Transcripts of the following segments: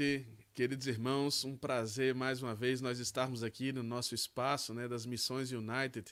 Noite, queridos irmãos. Um prazer mais uma vez nós estarmos aqui no nosso espaço né, das Missões United.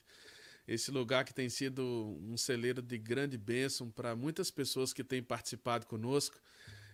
Esse lugar que tem sido um celeiro de grande bênção para muitas pessoas que têm participado conosco.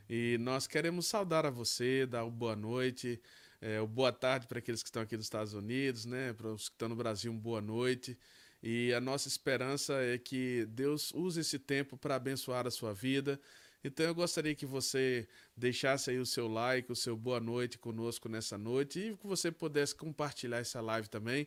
E nós queremos saudar a você, dar uma boa noite, é, uma boa tarde para aqueles que estão aqui nos Estados Unidos, né? Para os que estão no Brasil, uma boa noite. E a nossa esperança é que Deus use esse tempo para abençoar a sua vida então eu gostaria que você deixasse aí o seu like, o seu boa noite conosco nessa noite e que você pudesse compartilhar essa live também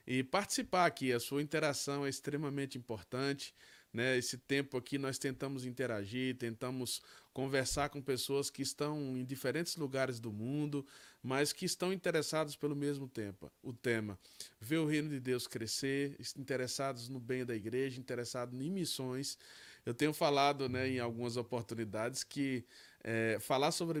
e participar aqui. A sua interação é extremamente importante. Né? Esse tempo aqui nós tentamos interagir, tentamos conversar com pessoas que estão em diferentes lugares do mundo, mas que estão interessados pelo mesmo tempo, o tema. Ver o reino de Deus crescer, interessados no bem da igreja, interessados em missões. Eu tenho falado né, em algumas oportunidades que é, falar sobre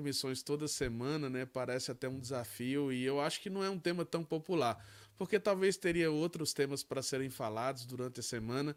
missões toda semana né, parece até um desafio e eu acho que não é um tema tão popular, porque talvez teria outros temas para serem falados durante a semana,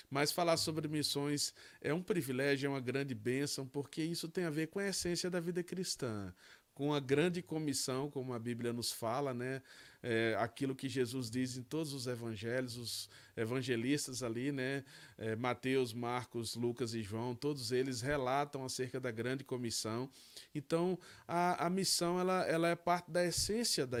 mas falar sobre missões é um privilégio, é uma grande bênção, porque isso tem a ver com a essência da vida cristã, com a grande comissão, como a Bíblia nos fala, né? É, aquilo que Jesus diz em todos os evangelhos, os evangelistas ali, né? É, Mateus, Marcos, Lucas e João, todos eles relatam acerca da grande comissão. Então, a, a missão ela, ela é parte da essência da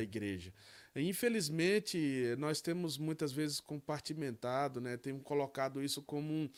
igreja. Infelizmente, nós temos muitas vezes compartimentado, né? Temos colocado isso como um,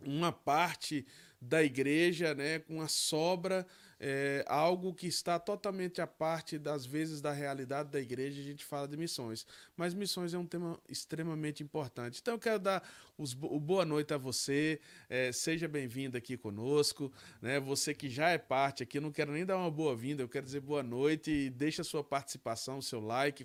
uma parte da igreja, né? Com a sobra é, algo que está totalmente à parte das vezes da realidade da igreja, a gente fala de missões. Mas missões é um tema extremamente importante. Então eu quero dar os, o boa noite a você, é, seja bem-vindo aqui conosco, né? Você que já é parte aqui, não quero nem dar uma boa-vinda, eu quero dizer boa noite e deixa a sua participação, seu like,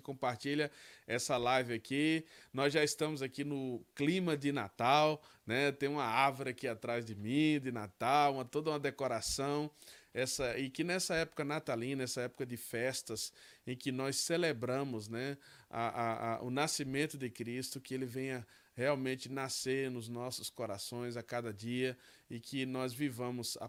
compartilha essa live aqui. Nós já estamos aqui no clima de Natal, né? Tem uma árvore aqui atrás de mim, de Natal, uma, toda uma decoração essa e que nessa época natalina, essa época de festas, em que nós celebramos né, a, a, a, o nascimento de Cristo, que ele venha realmente nascer nos nossos corações a cada dia e que nós vivamos a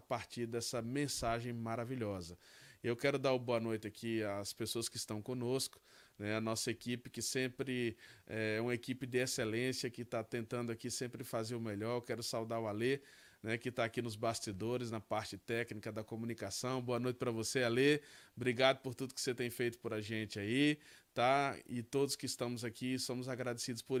partir dessa mensagem maravilhosa. Eu quero dar boa noite aqui às pessoas que estão conosco, né, a nossa equipe que sempre é uma equipe de excelência que está tentando aqui sempre fazer o melhor. Eu quero saudar o Alê, né, que está aqui nos bastidores, na parte técnica da comunicação. Boa noite para você, Alê. Obrigado por tudo que você tem feito por a gente aí, tá? E todos que estamos aqui, somos agradecidos por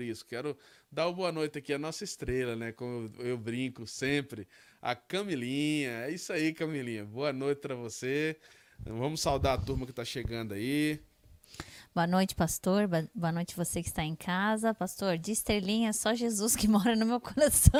isso. Quero dar uma boa noite aqui à nossa estrela, né? Como eu brinco sempre, a Camilinha. É isso aí, Camilinha. Boa noite para você. Vamos saudar a turma que está chegando aí. Boa noite, pastor. Boa noite, você que está em casa. Pastor, de estrelinha, só Jesus que mora no meu coração.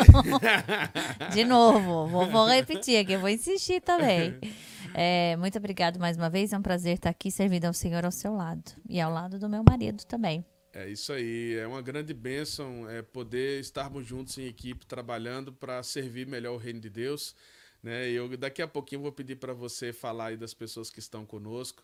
de novo, vou, vou, repetir aqui, vou insistir também. É, muito obrigado mais uma vez. É um prazer estar aqui servindo ao Senhor ao seu lado e ao lado do meu marido também. É isso aí, é uma grande bênção é, poder estarmos juntos em equipe trabalhando para servir melhor o reino de Deus. Né? Eu daqui a pouquinho vou pedir para você falar aí das pessoas que estão conosco.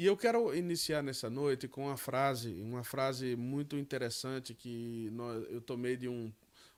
E eu quero iniciar nessa noite com uma frase, uma frase muito interessante que nós, eu tomei de um,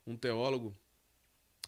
um teólogo,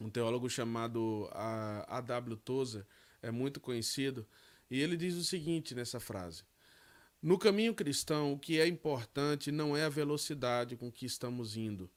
um teólogo chamado A.W. Tozer, é muito conhecido, e ele diz o seguinte nessa frase: No caminho cristão, o que é importante não é a velocidade com que estamos indo,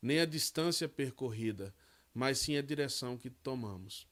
nem a distância percorrida, mas sim a direção que tomamos.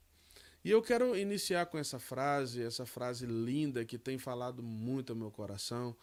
E eu quero iniciar com essa frase, essa frase linda que tem falado muito ao meu coração.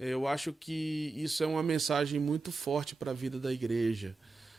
Eu acho que isso é uma mensagem muito forte para a vida da igreja.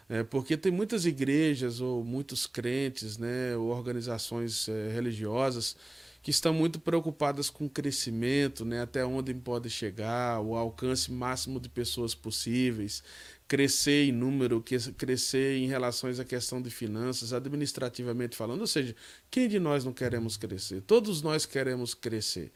É, porque tem muitas igrejas ou muitos crentes, né, ou organizações é, religiosas que estão muito preocupadas com o crescimento, né, até onde pode chegar, o alcance máximo de pessoas possíveis, crescer em número, crescer em relações à questão de finanças, administrativamente falando. Ou seja, quem de nós não queremos crescer? Todos nós queremos crescer.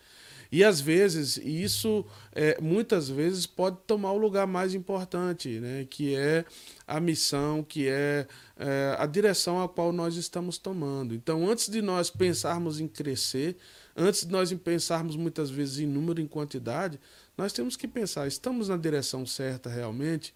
E às vezes, isso é, muitas vezes pode tomar o lugar mais importante, né? que é a missão, que é, é a direção a qual nós estamos tomando. Então, antes de nós pensarmos em crescer, antes de nós pensarmos muitas vezes em número, em quantidade, nós temos que pensar: estamos na direção certa realmente?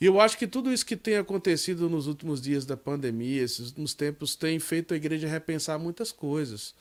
E eu acho que tudo isso que tem acontecido nos últimos dias da pandemia, esses últimos tempos, tem feito a igreja repensar muitas coisas.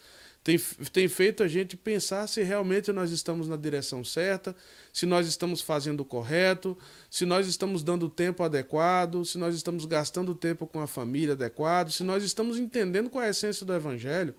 Tem, tem feito a gente pensar se realmente nós estamos na direção certa, se nós estamos fazendo o correto, se nós estamos dando tempo adequado, se nós estamos gastando tempo com a família adequado, se nós estamos entendendo qual é a essência do Evangelho.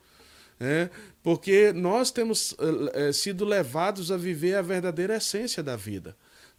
É, porque nós temos é, sido levados a viver a verdadeira essência da vida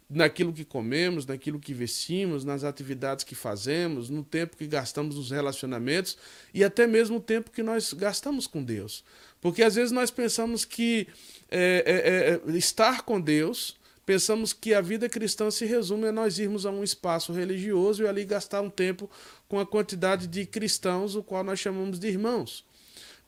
naquilo que comemos, naquilo que vestimos, nas atividades que fazemos, no tempo que gastamos nos relacionamentos e até mesmo o tempo que nós gastamos com Deus. Porque às vezes nós pensamos que é, é, é, estar com Deus, pensamos que a vida cristã se resume a nós irmos a um espaço religioso e ali gastar um tempo com a quantidade de cristãos, o qual nós chamamos de irmãos.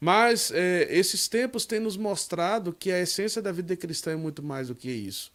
Mas é, esses tempos têm nos mostrado que a essência da vida cristã é muito mais do que isso.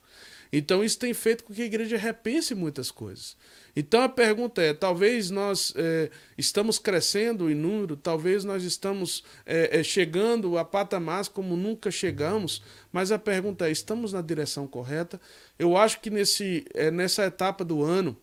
Então isso tem feito com que a igreja repense muitas coisas. Então a pergunta é: talvez nós é, estamos crescendo em número, talvez nós estamos é, é, chegando a patamares como nunca chegamos, mas a pergunta é: estamos na direção correta? Eu acho que nesse, é, nessa etapa do ano,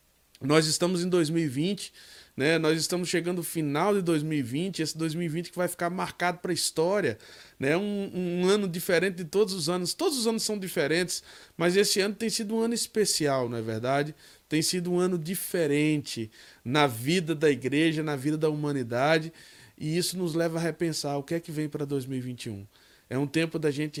nós estamos em 2020 né? Nós estamos chegando ao final de 2020, esse 2020 que vai ficar marcado para a história. Né? Um, um ano diferente de todos os anos. Todos os anos são diferentes, mas esse ano tem sido um ano especial, não é verdade? Tem sido um ano diferente na vida da igreja, na vida da humanidade, e isso nos leva a repensar o que é que vem para 2021. É um tempo da gente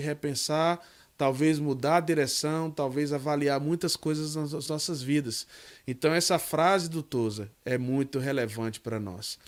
repensar talvez mudar a direção, talvez avaliar muitas coisas nas nossas vidas. Então, essa frase do Toza é muito relevante para nós.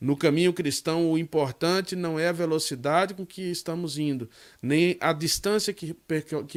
No caminho cristão, o importante não é a velocidade com que estamos indo, nem a distância que,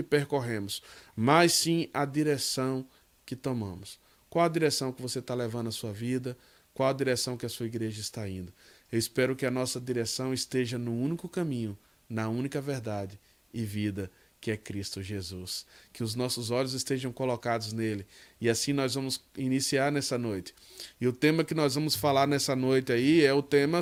percorremos, mas sim a direção que tomamos. Qual a direção que você está levando a sua vida? Qual a direção que a sua igreja está indo? Eu espero que a nossa direção esteja no único caminho, na única verdade e vida que é Cristo Jesus. Que os nossos olhos estejam colocados nele. E assim nós vamos iniciar nessa noite. E o tema que nós vamos falar nessa noite aí é o tema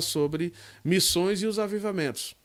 sobre missões e os avivamentos.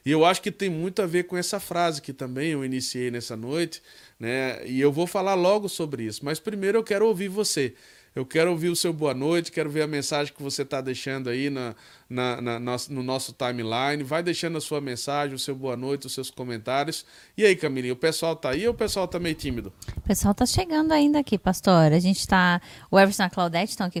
E eu acho que tem muito a ver com essa frase que também eu iniciei nessa noite, né? E eu vou falar logo sobre isso. Mas primeiro eu quero ouvir você. Eu quero ouvir o seu boa noite, quero ver a mensagem que você está deixando aí na, na, na, no nosso timeline. Vai deixando a sua mensagem, o seu boa noite, os seus comentários. E aí, Camilinha, o pessoal tá aí ou o pessoal tá meio tímido? O pessoal tá chegando ainda aqui, pastor. A gente tá. O Everson e a Claudete estão aqui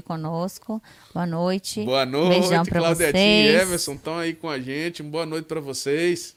conosco. Boa noite. Boa noite, Beijão Claudete e Everson estão aí com a gente. Boa noite para vocês.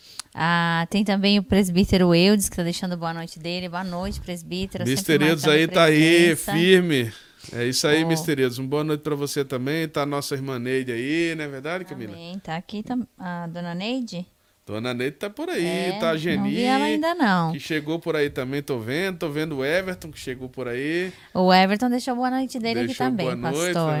Ah, tem também o presbítero Eudes, que está deixando boa noite dele. Boa noite, presbítero. Misteriosos aí tá aí, firme. É isso aí, oh. Misteriosos. Uma boa noite para você também. Tá a nossa irmã Neide aí, não é verdade, Camila? Também, tá aqui a dona Neide. Dona Neide tá por aí, é, tá a Geni. Não vi ela ainda não. Que chegou por aí também, tô vendo. Tô vendo o Everton, que chegou por aí. O Everton deixou boa noite dele deixou aqui também, boa pastor. noite, não é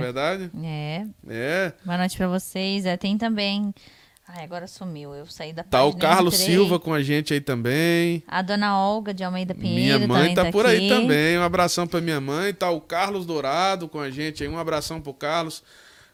verdade? É. É. Boa noite para vocês. É, tem também Ai, agora sumiu. Eu saí da Tá o Carlos entrei. Silva com a gente aí também. A dona Olga de Almeida Pinheiro. Minha mãe tá, tá por aí também. Um abração pra minha mãe. Tá o Carlos Dourado com a gente aí. Um abração pro Carlos.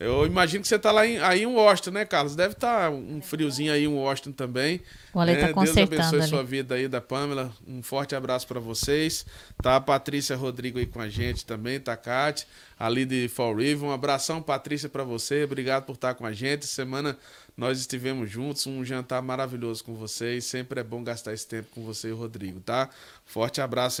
Eu imagino que você tá lá em, aí em Washington, né, Carlos? Deve estar tá um friozinho aí em Washington também. O Ale tá né? Deus abençoe a sua vida aí da Pamela. Um forte abraço para vocês. Tá a Patrícia Rodrigo aí com a gente também, tá a Kate, ali de Fall River. Um abração, Patrícia, para você. Obrigado por estar com a gente. Semana nós estivemos juntos, um jantar maravilhoso com vocês. Sempre é bom gastar esse tempo com você e o Rodrigo, tá? Forte abraço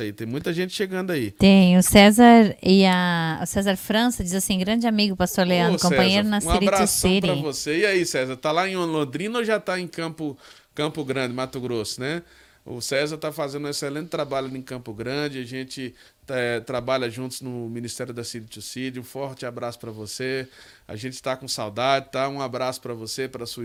aí. Tem muita gente chegando aí. Tem. O César e a o César França diz assim: grande amigo, pastor Leandro, Ô, companheiro César, na um abração para você. E aí, César, tá lá em Londrina ou já tá em Campo, Campo Grande, Mato Grosso, né? O César está fazendo um excelente trabalho em Campo Grande. A gente é, trabalha juntos no Ministério da City to City. Um forte abraço para você. A gente está com saudade, tá? Um abraço para você, para sua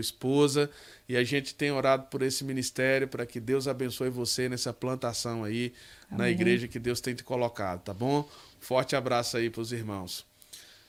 esposa. E a gente tem orado por esse ministério para que Deus abençoe você nessa plantação aí Amém. na igreja que Deus tem te colocado, tá bom? Forte abraço aí para os irmãos.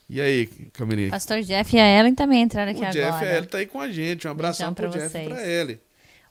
E aí, Camilinha? Pastor Jeff e a Ellen também entraram aqui o agora. O Jeff e a Ellen tá aí com a gente. Um abração para o Jeff e para Ellen.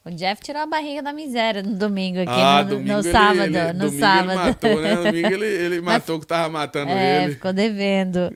O Jeff tirou a barriga da miséria no domingo aqui, ah, no, domingo no ele, sábado. Ele, no domingo sábado. Ele matou, né? Domingo ele, ele matou o que tava matando é, ele. Ficou devendo.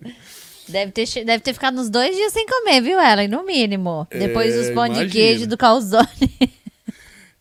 Deve ter, deve ter ficado uns dois dias sem comer, viu, Ellen? No mínimo. É, Depois dos pão de queijo do calzone.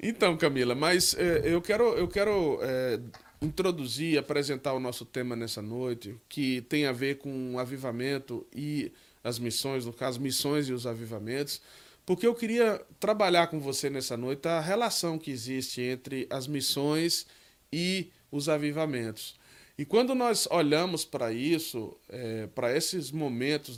Então, Camila, mas é, eu quero, eu quero é, introduzir, apresentar o nosso tema nessa noite, que tem a ver com o avivamento e as missões, no caso, missões e os avivamentos porque eu queria trabalhar com você nessa noite a relação que existe entre as missões e os avivamentos. E quando nós olhamos para isso, é, para esses momentos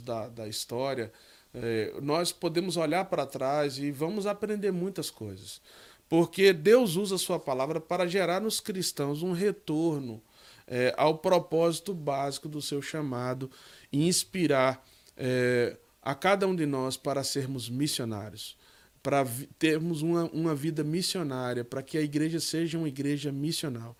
da, da história, é, nós podemos olhar para trás e vamos aprender muitas coisas. Porque Deus usa a sua palavra para gerar nos cristãos um retorno é, ao propósito básico do seu chamado e inspirar é, a cada um de nós para sermos missionários, para termos uma, uma vida missionária, para que a igreja seja uma igreja missional.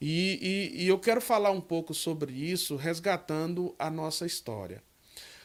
E, e, e eu quero falar um pouco sobre isso, resgatando a nossa história.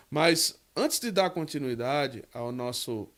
Mas antes de dar continuidade ao nosso,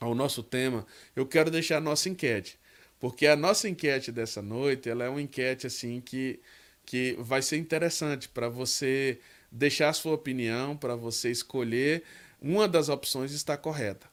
ao nosso tema, eu quero deixar a nossa enquete. Porque a nossa enquete dessa noite, ela é uma enquete assim que, que vai ser interessante para você deixar a sua opinião, para você escolher uma das opções está correta.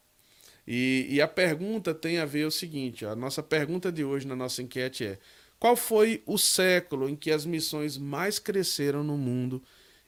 E, e, a pergunta tem a ver o seguinte: a nossa pergunta de hoje na nossa enquete é: qual foi o século em que as missões mais cresceram no mundo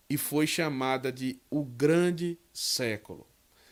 e foi chamada de o grande século?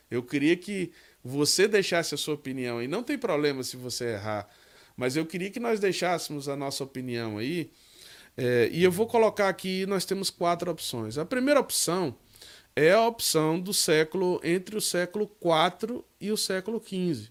Eu queria que você deixasse a sua opinião e não tem problema se você errar, mas eu queria que nós deixássemos a nossa opinião aí é, e eu vou colocar aqui, nós temos quatro opções. A primeira opção é a opção do século entre o século IV e o século XV.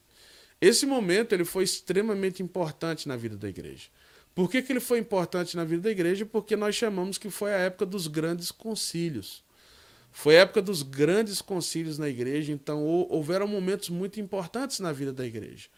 Esse momento ele foi extremamente importante na vida da igreja. Por que, que ele foi importante na vida da igreja? Porque nós chamamos que foi a época dos grandes concílios. Foi a época dos grandes concílios na igreja, então houveram momentos muito importantes na vida da igreja.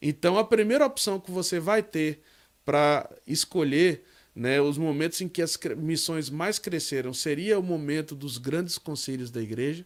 Então a primeira opção que você vai ter para escolher né, os momentos em que as missões mais cresceram seria o momento dos grandes conselhos da igreja.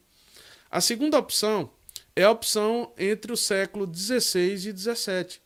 A segunda opção é a opção entre o século XVI e XVII,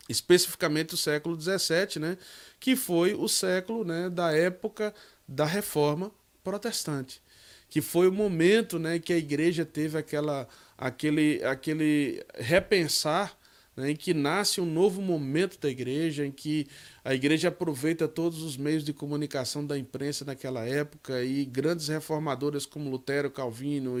especificamente o século XVII, né, que foi o século né, da época da reforma protestante, que foi o momento né, que a igreja teve aquela, aquele, aquele repensar né, em que nasce um novo momento da igreja, em que a igreja aproveita todos os meios de comunicação da imprensa naquela época e grandes reformadores como Lutero, Calvino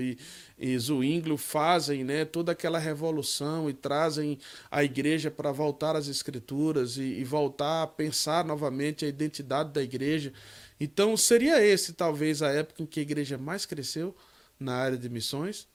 e, e Zwinglio fazem né, toda aquela revolução e trazem a igreja para voltar às escrituras e, e voltar a pensar novamente a identidade da igreja. Então, seria esse talvez a época em que a igreja mais cresceu na área de missões?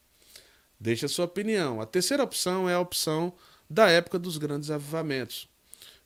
Deixe a sua opinião. A terceira opção é a opção da época dos grandes avivamentos.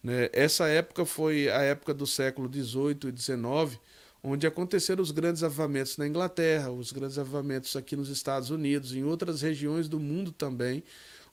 Né? Essa época foi a época do século XVIII e XIX, onde aconteceram os grandes avivamentos na Inglaterra, os grandes avivamentos aqui nos Estados Unidos, em outras regiões do mundo também,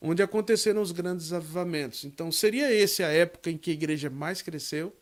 onde aconteceram os grandes avivamentos. Então, seria essa a época em que a igreja mais cresceu,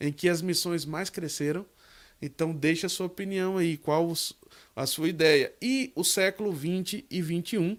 em que as missões mais cresceram. Então, deixe a sua opinião aí, qual a sua ideia. E o século XX e XXI,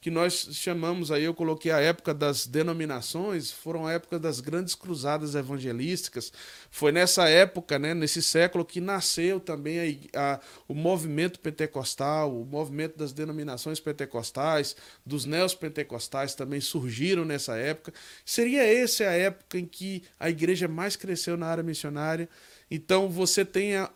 que nós chamamos aí, eu coloquei a época das denominações, foram a época das grandes cruzadas evangelísticas. Foi nessa época, né, nesse século, que nasceu também a, a, o movimento pentecostal, o movimento das denominações pentecostais, dos neos pentecostais também surgiram nessa época. Seria essa a época em que a igreja mais cresceu na área missionária. Então você tem a,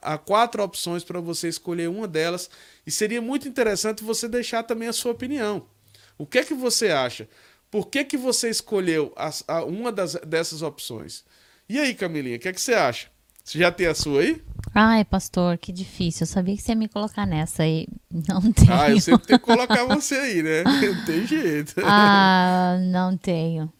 a quatro opções para você escolher uma delas e seria muito interessante você deixar também a sua opinião. O que é que você acha? Por que, que você escolheu a, a, uma das, dessas opções? E aí, Camilinha, o que é que você acha? Você já tem a sua aí? Ai, pastor, que difícil. Eu sabia que você ia me colocar nessa aí. Não tenho. Ah, eu sempre tenho que colocar você aí, né? Não tem jeito. Ah, não tenho.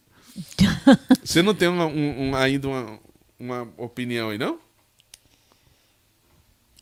Você não tem uma, um, um, ainda uma, uma opinião aí, não?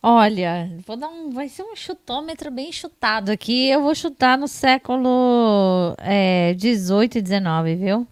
Olha, vou dar um. Vai ser um chutômetro bem chutado aqui. Eu vou chutar no século é, 18 e 19, viu?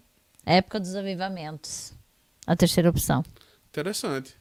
Época dos avivamentos. A terceira opção. Interessante.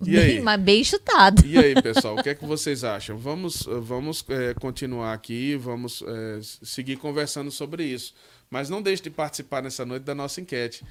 E bem, aí? Mas bem chutado. E aí, pessoal, o que é que vocês acham? Vamos, vamos é, continuar aqui, vamos é, seguir conversando sobre isso. Mas não deixe de participar nessa noite da nossa enquete.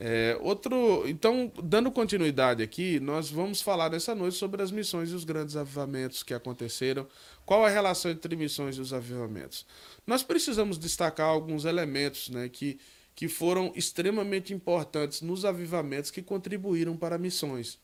É, outro, então, dando continuidade aqui, nós vamos falar nessa noite sobre as missões e os grandes avivamentos que aconteceram. Qual a relação entre missões e os avivamentos? Nós precisamos destacar alguns elementos né, que, que foram extremamente importantes nos avivamentos que contribuíram para missões.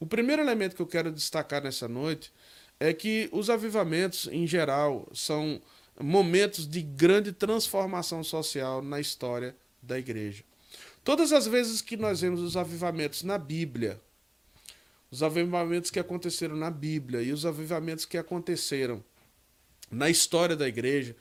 O primeiro elemento que eu quero destacar nessa noite é que os avivamentos, em geral, são momentos de grande transformação social na história da igreja. Todas as vezes que nós vemos os avivamentos na Bíblia, os avivamentos que aconteceram na Bíblia e os avivamentos que aconteceram na história da igreja,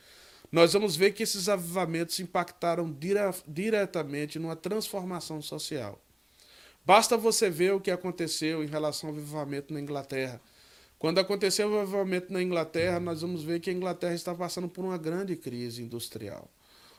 nós vamos ver que esses avivamentos impactaram dire diretamente numa transformação social. Basta você ver o que aconteceu em relação ao avivamento na Inglaterra. Quando aconteceu o avivamento na Inglaterra, nós vamos ver que a Inglaterra está passando por uma grande crise industrial.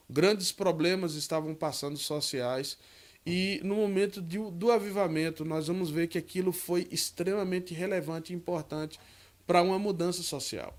Grandes problemas estavam passando sociais e no momento de, do avivamento, nós vamos ver que aquilo foi extremamente relevante e importante para uma mudança social.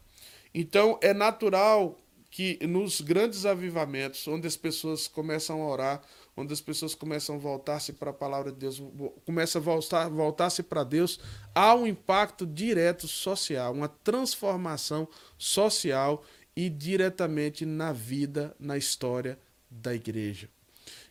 Então, é natural que nos grandes avivamentos, onde as pessoas começam a orar, onde as pessoas começam a voltar-se para a palavra de Deus, começam a voltar, voltar-se para Deus, há um impacto direto social, uma transformação social e diretamente na vida, na história da igreja.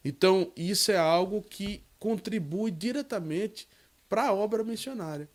Então, isso é algo que contribui diretamente para a obra missionária.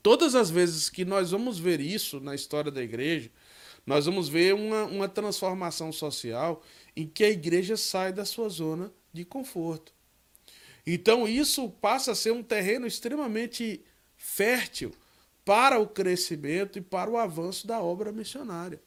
Todas as vezes que nós vamos ver isso na história da igreja, nós vamos ver uma, uma transformação social em que a igreja sai da sua zona de conforto. Então, isso passa a ser um terreno extremamente fértil para o crescimento e para o avanço da obra missionária.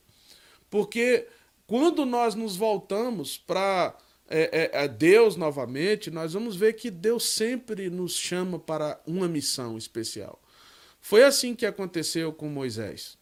Porque quando nós nos voltamos para é, é, Deus novamente, nós vamos ver que Deus sempre nos chama para uma missão especial. Foi assim que aconteceu com Moisés.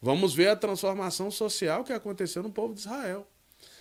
Vamos ver a transformação social que aconteceu no povo de Israel.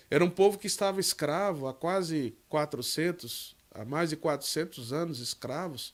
Era um povo que estava escravo há quase 400, há mais de 400 anos escravos,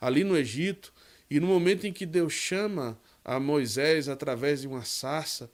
ali no Egito. E no momento em que Deus chama a Moisés através de uma sarça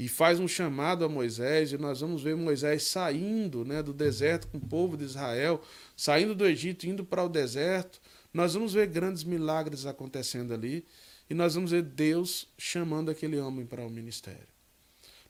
e faz um chamado a Moisés, e nós vamos ver Moisés saindo né, do deserto com o povo de Israel, saindo do Egito, indo para o deserto. Nós vamos ver grandes milagres acontecendo ali. E nós vamos ver Deus chamando aquele homem para o ministério.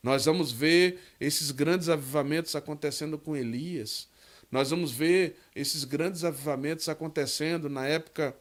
Nós vamos ver esses grandes avivamentos acontecendo com Elias. Nós vamos ver esses grandes avivamentos acontecendo na época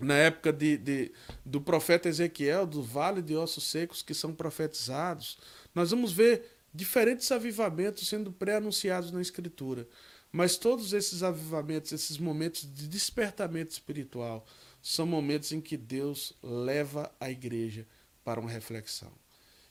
na época de, de, do profeta Ezequiel, do vale de ossos secos que são profetizados. Nós vamos ver diferentes avivamentos sendo pré-anunciados na Escritura. Mas todos esses avivamentos, esses momentos de despertamento espiritual, são momentos em que Deus leva a igreja para uma reflexão.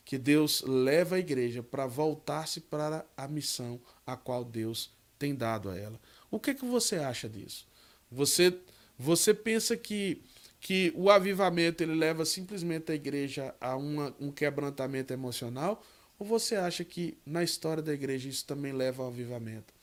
Que Deus leva a igreja para voltar-se para a missão a qual Deus tem dado a ela. O que, é que você acha disso? Você, você pensa que, que o avivamento ele leva simplesmente a igreja a uma, um quebrantamento emocional? Ou você acha que na história da igreja isso também leva ao avivamento?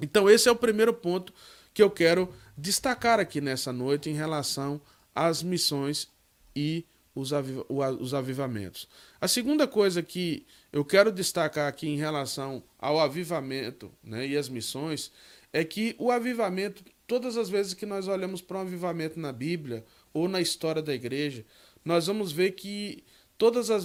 Então, esse é o primeiro ponto que eu quero destacar aqui nessa noite em relação às missões e os, aviv os avivamentos. A segunda coisa que eu quero destacar aqui em relação ao avivamento né, e as missões é que o avivamento, todas as vezes que nós olhamos para um avivamento na Bíblia ou na história da igreja, nós vamos ver que todas as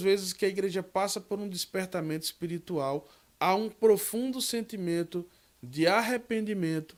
vezes que a igreja passa por um despertamento espiritual, há um profundo sentimento de arrependimento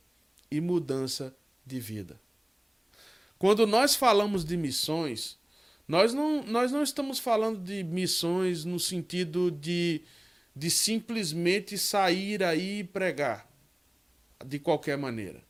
e mudança de vida. Quando nós falamos de missões, nós não, nós não estamos falando de missões no sentido de, de simplesmente sair aí e pregar de qualquer maneira.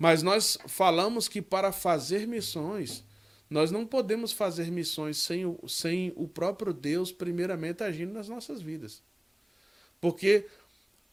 Mas nós falamos que para fazer missões, nós não podemos fazer missões sem o, sem o próprio Deus, primeiramente, agindo nas nossas vidas. Porque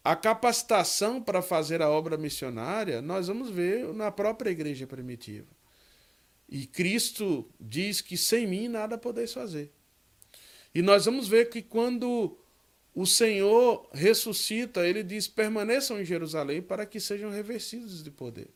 a capacitação para fazer a obra missionária, nós vamos ver na própria igreja primitiva. E Cristo diz que sem mim nada podeis fazer. E nós vamos ver que quando o Senhor ressuscita, ele diz: permaneçam em Jerusalém para que sejam revestidos de poder.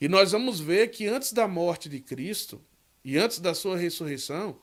E nós vamos ver que antes da morte de Cristo e antes da sua ressurreição,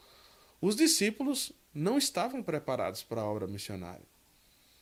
os discípulos não estavam preparados para a obra missionária.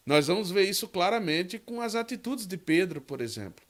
Nós vamos ver isso claramente com as atitudes de Pedro, por exemplo.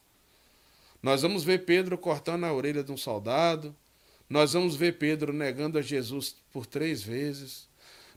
Nós vamos ver Pedro cortando a orelha de um soldado. Nós vamos ver Pedro negando a Jesus por três vezes.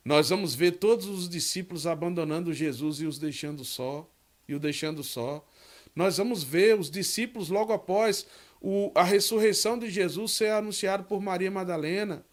Nós vamos ver todos os discípulos abandonando Jesus e os deixando só, e o deixando só. Nós vamos ver os discípulos logo após o, a ressurreição de Jesus ser anunciado por Maria Madalena.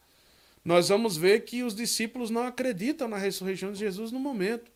nós vamos ver que os discípulos não acreditam na ressurreição de Jesus no momento.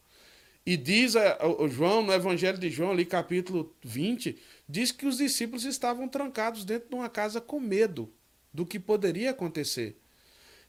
E diz o João, no Evangelho de João, ali capítulo 20, diz que os discípulos estavam trancados dentro de uma casa com medo do que poderia acontecer.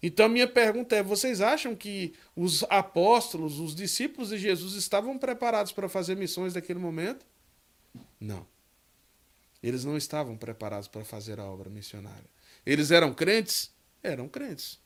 Então, minha pergunta é: vocês acham que os apóstolos, os discípulos de Jesus, estavam preparados para fazer missões naquele momento? Não. Eles não estavam preparados para fazer a obra missionária. Eles eram crentes? Eram crentes.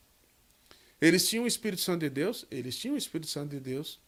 Eles tinham o Espírito Santo de Deus? Eles tinham o Espírito Santo de Deus.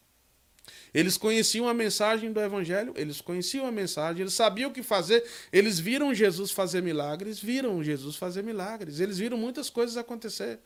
Eles conheciam a mensagem do Evangelho, eles conheciam a mensagem, eles sabiam o que fazer, eles viram Jesus fazer milagres, viram Jesus fazer milagres, eles viram muitas coisas acontecer.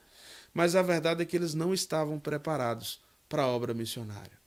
Mas a verdade é que eles não estavam preparados para a obra missionária.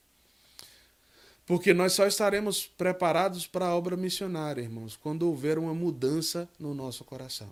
Porque nós só estaremos preparados para a obra missionária, irmãos, quando houver uma mudança no nosso coração.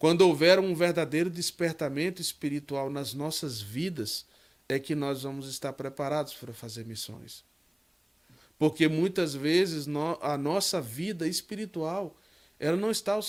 Quando houver um verdadeiro despertamento espiritual nas nossas vidas, é que nós vamos estar preparados para fazer missões. Porque muitas vezes a nossa vida espiritual ela não está o,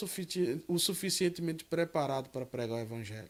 o suficientemente preparada para pregar o evangelho.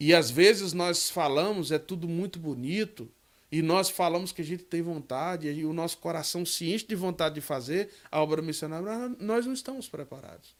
E às vezes nós falamos, é tudo muito bonito, e nós falamos que a gente tem vontade, e o nosso coração se enche de vontade de fazer a obra missionária, nós não estamos preparados.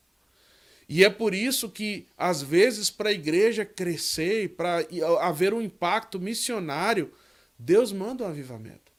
E é por isso que, às vezes, para a igreja crescer para haver um impacto missionário, Deus manda um avivamento.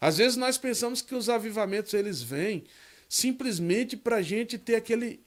Às vezes nós pensamos que os avivamentos eles vêm simplesmente para a gente ter aquele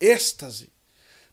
êxtase,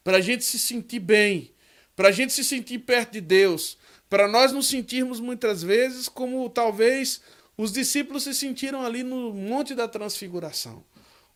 para a gente se sentir bem, para a gente se sentir perto de Deus, para nós nos sentirmos muitas vezes como talvez os discípulos se sentiram ali no Monte da Transfiguração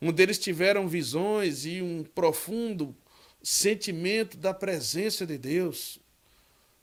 onde eles tiveram visões e um profundo sentimento da presença de Deus.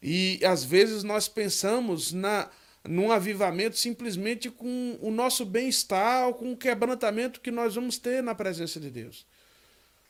E às vezes nós pensamos na num avivamento simplesmente com o nosso bem-estar, com o quebrantamento que nós vamos ter na presença de Deus.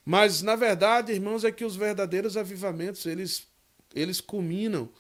Mas na verdade, irmãos, é que os verdadeiros avivamentos, eles eles culminam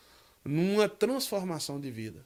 numa transformação de vida.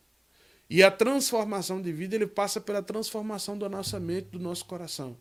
E a transformação de vida, ele passa pela transformação da nossa mente, do nosso coração.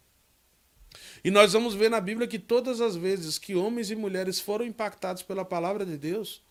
E nós vamos ver na Bíblia que todas as vezes que homens e mulheres foram impactados pela palavra de Deus,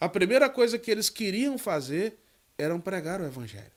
a primeira coisa que eles queriam fazer era pregar o Evangelho.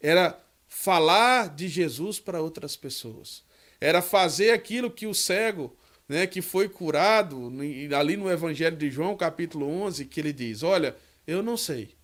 Era falar de Jesus para outras pessoas. Era fazer aquilo que o cego, né, que foi curado, ali no Evangelho de João, capítulo 11, que ele diz: Olha, eu não sei.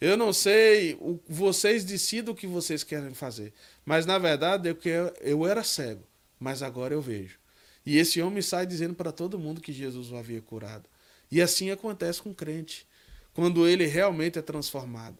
Eu não sei, vocês decidam o que vocês querem fazer. Mas na verdade eu, eu era cego mas agora eu vejo. E esse homem sai dizendo para todo mundo que Jesus o havia curado. E assim acontece com o crente, quando ele realmente é transformado.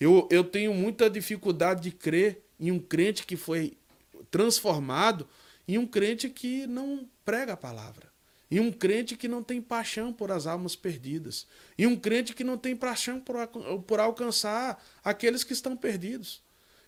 Eu, eu tenho muita dificuldade de crer em um crente que foi transformado em um crente que não prega a palavra. E um crente que não tem paixão por as almas perdidas. E um crente que não tem paixão por, por alcançar aqueles que estão perdidos.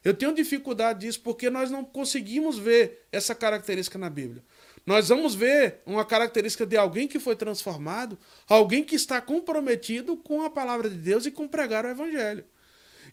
Eu tenho dificuldade disso porque nós não conseguimos ver essa característica na Bíblia. Nós vamos ver uma característica de alguém que foi transformado, alguém que está comprometido com a palavra de Deus e com pregar o evangelho.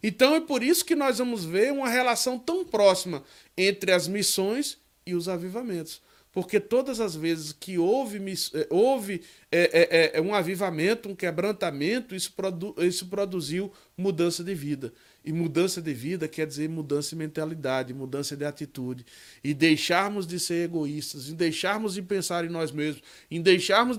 Então é por isso que nós vamos ver uma relação tão próxima entre as missões e os avivamentos. Porque todas as vezes que houve, eh, houve é, é, é, um avivamento, um quebrantamento, isso, produ, isso produziu mudança de vida. E mudança de vida quer dizer mudança de mentalidade, mudança de atitude. E deixarmos de ser egoístas, em deixarmos de pensar em nós mesmos, em deixarmos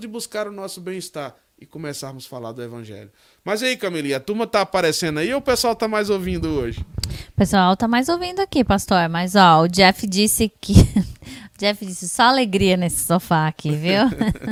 de buscar o nosso bem-estar e começarmos a falar do Evangelho. Mas aí, Camilinha, a turma tá aparecendo aí ou o pessoal tá mais ouvindo hoje? O pessoal tá mais ouvindo aqui, pastor. Mas ó, o Jeff disse que. Jeff disse só alegria nesse sofá aqui, viu?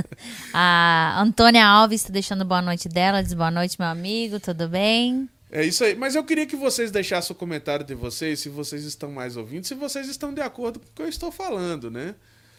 a Antônia Alves está deixando boa noite dela. Diz boa noite, meu amigo, tudo bem? É isso aí. Mas eu queria que vocês deixassem o comentário de vocês, se vocês estão mais ouvindo, se vocês estão de acordo com o que eu estou falando, né?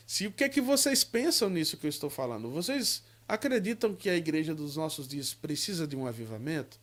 Se o que é que vocês pensam nisso que eu estou falando? Vocês acreditam que a igreja dos nossos dias precisa de um avivamento?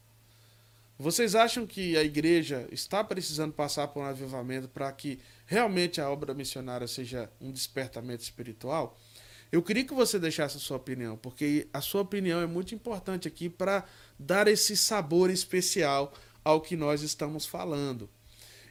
Vocês acham que a igreja está precisando passar por um avivamento para que realmente a obra missionária seja um despertamento espiritual? Eu queria que você deixasse a sua opinião, porque a sua opinião é muito importante aqui para dar esse sabor especial ao que nós estamos falando.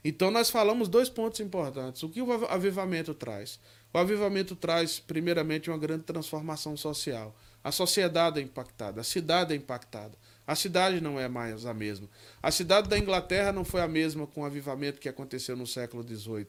Então, nós falamos dois pontos importantes. O que o avivamento traz? O avivamento traz, primeiramente, uma grande transformação social. a sociedade é impactada, a cidade é impactada. A cidade não é mais a mesma. A cidade da Inglaterra não foi a mesma com o avivamento que aconteceu no século XVIII.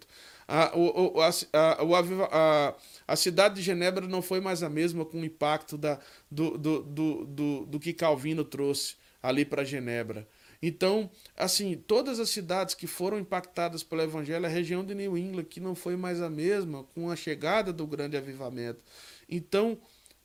A, a, a, a, cidade de Genebra não foi mais a mesma com o impacto da, do, do, do, do, do que Calvino trouxe ali para Genebra. Então, assim, todas as cidades que foram impactadas pelo Evangelho, a região de New England, que não foi mais a mesma com a chegada do grande avivamento. Então,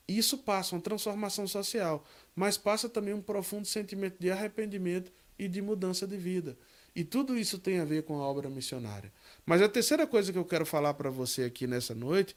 isso passa uma transformação social, mas passa também um profundo sentimento de arrependimento e de mudança de vida. E tudo isso tem a ver com a obra missionária. Mas a terceira coisa que eu quero falar para você aqui nessa noite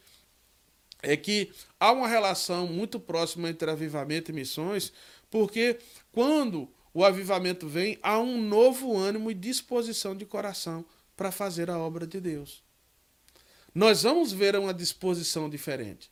é que há uma relação muito próxima entre avivamento e missões, porque quando o avivamento vem, há um novo ânimo e disposição de coração para fazer a obra de Deus. Nós vamos ver uma disposição diferente.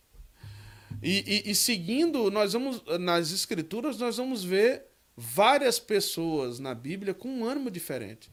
E, e, e, seguindo, nós vamos nas escrituras, nós vamos ver várias pessoas na Bíblia com um ânimo diferente.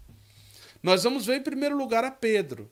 Nós vamos ver em primeiro lugar a Pedro.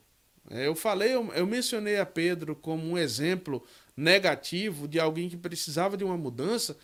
É, eu falei, eu, eu mencionei a Pedro como um exemplo negativo de alguém que precisava de uma mudança,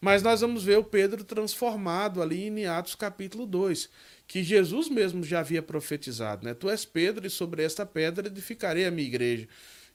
mas nós vamos ver o Pedro transformado ali em Atos capítulo 2, que Jesus mesmo já havia profetizado, né? Tu és Pedro e sobre esta pedra edificarei a minha igreja.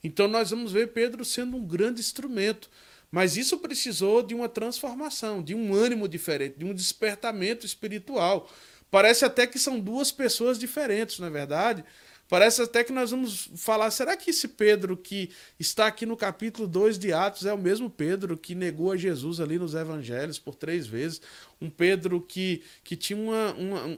Então nós vamos ver Pedro sendo um grande instrumento. Mas isso precisou de uma transformação, de um ânimo diferente, de um despertamento espiritual. Parece até que são duas pessoas diferentes, não é verdade? Parece até que nós vamos falar, será que esse Pedro que está aqui no capítulo 2 de Atos é o mesmo Pedro que negou a Jesus ali nos evangelhos por três vezes? Um Pedro que, que tinha uma, uma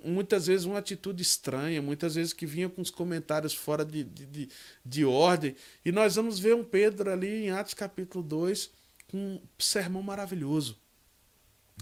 muitas vezes uma atitude estranha, muitas vezes que vinha com os comentários fora de, de, de, de ordem. E nós vamos ver um Pedro ali em Atos capítulo 2 com um sermão maravilhoso.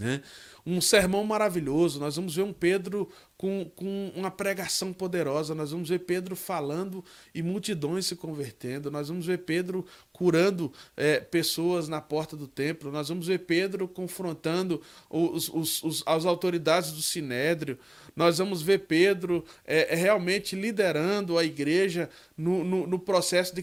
Né? Um sermão maravilhoso. Nós vamos ver um Pedro com, com uma pregação poderosa. Nós vamos ver Pedro falando e multidões se convertendo. Nós vamos ver Pedro curando é, pessoas na porta do templo. Nós vamos ver Pedro confrontando os, os, os as autoridades do sinédrio. Nós vamos ver Pedro é, é, realmente liderando a igreja no, no, no, processo de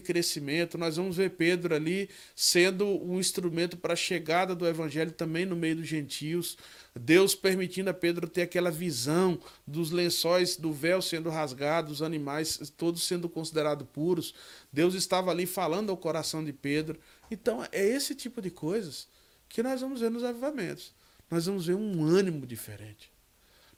crescimento. Nós vamos ver Pedro ali sendo um instrumento para a chegada do evangelho também no meio dos gentios. Deus permitindo a Pedro ter aquela visão dos lençóis do véu sendo rasgados, os animais todos sendo considerados puros. Deus estava ali falando ao coração de Pedro. Então, é esse tipo de coisas que nós vamos ver nos avivamentos. Nós vamos ver um ânimo diferente.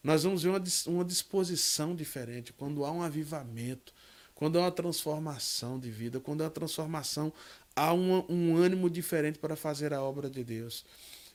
Nós vamos ver uma, uma disposição diferente. Quando há um avivamento, quando há uma transformação de vida, quando há uma transformação, há um, um ânimo diferente para fazer a obra de Deus.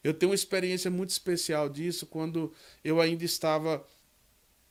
Eu tenho uma experiência muito especial disso quando eu ainda estava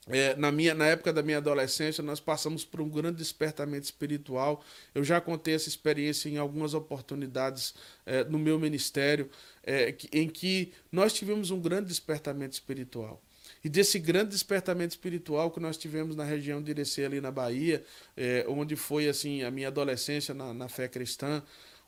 é, na, minha, na época da minha adolescência, nós passamos por um grande despertamento espiritual. Eu já contei essa experiência em algumas oportunidades é, no meu ministério, é, em que nós tivemos um grande despertamento espiritual. E desse grande despertamento espiritual que nós tivemos na região de Irecê, ali na Bahia, é, onde foi assim a minha adolescência na, na fé cristã,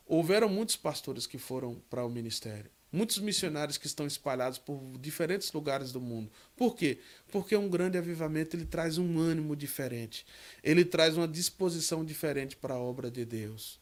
houveram muitos pastores que foram para o ministério muitos missionários que estão espalhados por diferentes lugares do mundo. Por quê? Porque um grande avivamento ele traz um ânimo diferente. Ele traz uma disposição diferente para a obra de Deus.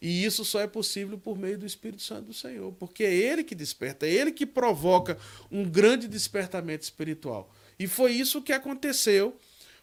E isso só é possível por meio do Espírito Santo do Senhor, porque é ele que desperta, é ele que provoca um grande despertamento espiritual. E foi isso que aconteceu,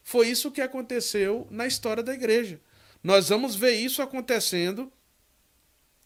foi isso que aconteceu na história da igreja. Nós vamos ver isso acontecendo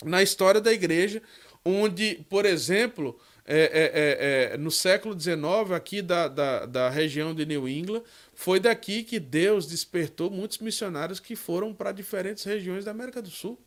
na história da igreja, onde, por exemplo, é, é, é, é no século XIX, aqui da, da, da, região de New England, foi daqui que Deus despertou muitos missionários que foram para diferentes regiões da América do Sul.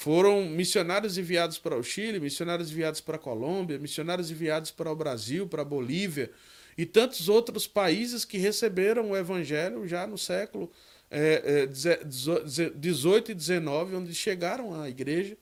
Foram missionários enviados para o Chile, missionários enviados para a Colômbia, missionários enviados para o Brasil, para a Bolívia e tantos outros países que receberam o Evangelho já no século é, é, 18 e 19, onde chegaram à igreja.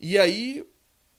E aí,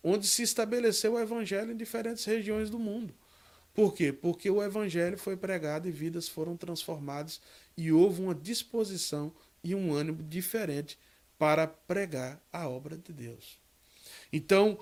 onde se estabeleceu o evangelho em diferentes regiões do mundo. Por quê? Porque o evangelho foi pregado e vidas foram transformadas e houve uma disposição e um ânimo diferente para pregar a obra de Deus. Então,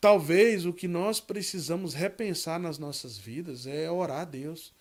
talvez o que nós precisamos repensar nas nossas vidas é orar a Deus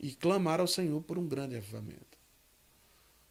e clamar ao Senhor por um grande avivamento.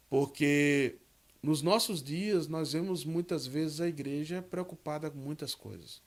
Porque nos nossos dias, nós vemos muitas vezes a igreja preocupada com muitas coisas.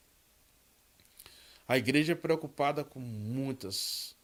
A igreja é preocupada com muitas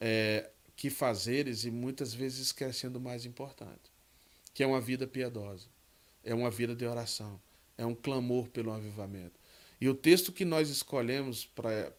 é, que fazeres e muitas vezes esquecendo o mais importante, que é uma vida piedosa, é uma vida de oração, é um clamor pelo avivamento. E o texto que nós escolhemos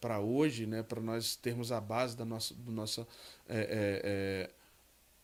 para hoje, né, para nós termos a base da nossa, do nossa é,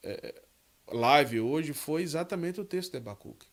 é, é, é live hoje foi exatamente o texto de Abacuque.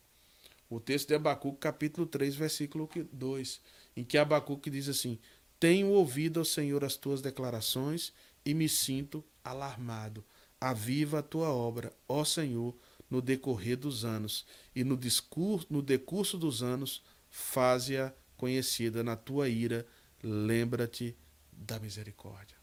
O texto de Abacuque, capítulo 3, versículo 2, em que Abacuque diz assim: Tenho ouvido ao Senhor as tuas declarações e me sinto alarmado. Aviva a tua obra, ó Senhor, no decorrer dos anos, e no, discurso, no decurso dos anos, faze-a conhecida na tua ira, lembra-te da misericórdia.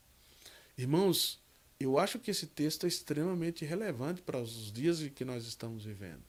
Irmãos, eu acho que esse texto é extremamente relevante para os dias em que nós estamos vivendo.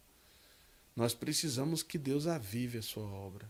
Nós precisamos que Deus avive a sua obra,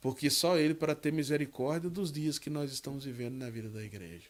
porque só Ele para ter misericórdia dos dias que nós estamos vivendo na vida da igreja.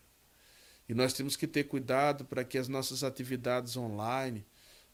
E nós temos que ter cuidado para que as nossas atividades online,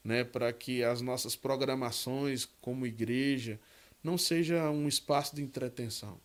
né, para que as nossas programações como igreja não seja um espaço de entretenção.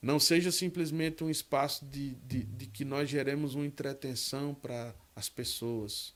Não seja simplesmente um espaço de, de, de que nós geremos uma entretenção para as pessoas,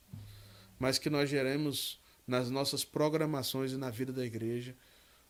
mas que nós geremos nas nossas programações e na vida da igreja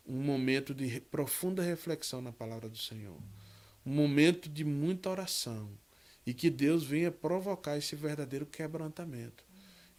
um momento de profunda reflexão na palavra do Senhor, um momento de muita oração e que Deus venha provocar esse verdadeiro quebrantamento.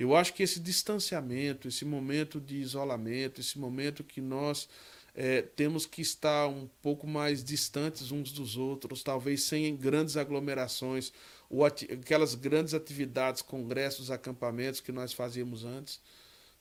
Eu acho que esse distanciamento, esse momento de isolamento, esse momento que nós é, temos que estar um pouco mais distantes uns dos outros, talvez sem grandes aglomerações, ou aquelas grandes atividades, congressos, acampamentos que nós fazíamos antes.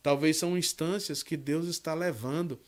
Talvez são instâncias que Deus está levando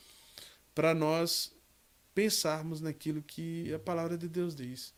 para nós pensarmos naquilo que a palavra de Deus diz.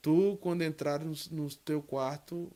Tu, quando entrares no, teu quarto,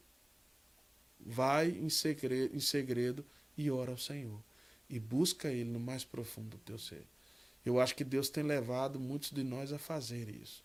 vai em segredo, em segredo e ora ao Senhor. E busca Ele no mais profundo do teu ser. Eu acho que Deus tem levado muitos de nós a fazer isso,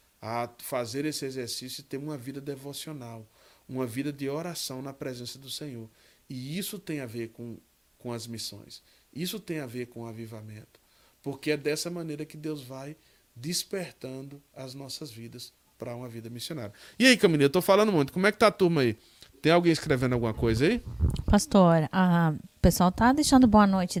a fazer esse exercício e ter uma vida devocional, uma vida de oração na presença do Senhor. E isso tem a ver com, com as missões. Isso tem a ver com o avivamento. Porque é dessa maneira que Deus vai despertando as nossas vidas para uma vida missionária. E aí, Camilinha, eu tô falando muito. Como é que tá a turma aí? Tem alguém escrevendo alguma coisa aí? Pastor, a, o pessoal tá deixando boa noite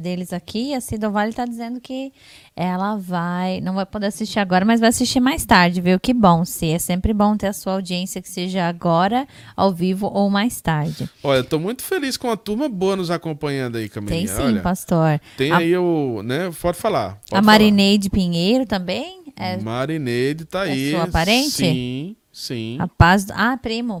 deles aqui. A Cida Vale tá dizendo que ela vai, não vai poder assistir agora, mas vai assistir mais tarde, viu? Que bom, se é sempre bom ter a sua audiência que seja agora, ao vivo ou mais tarde. Olha, eu tô muito feliz com a turma boa nos acompanhando aí, Camilinha. Tem sim, Olha, pastor. Tem a, aí o, né? Pode falar. Pode a. Marineide Pinheiro também. É, Marineide tá é aí. sua parente? Sim. Sim. A paz. Do... Ah, primo,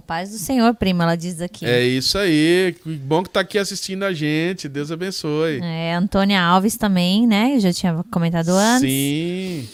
paz do Senhor, primo, ela diz aqui. É isso aí. Que bom que tá aqui assistindo a gente. Deus abençoe. É, Antônia Alves também, né? Eu já tinha comentado antes. Sim.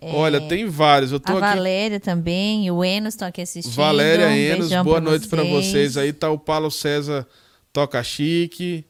É, Olha, tem vários. Eu tô a aqui... Valéria também, o Enos estão aqui assistindo. Valéria um Enos, boa pra noite para vocês. Aí tá o Paulo César Toca Chique.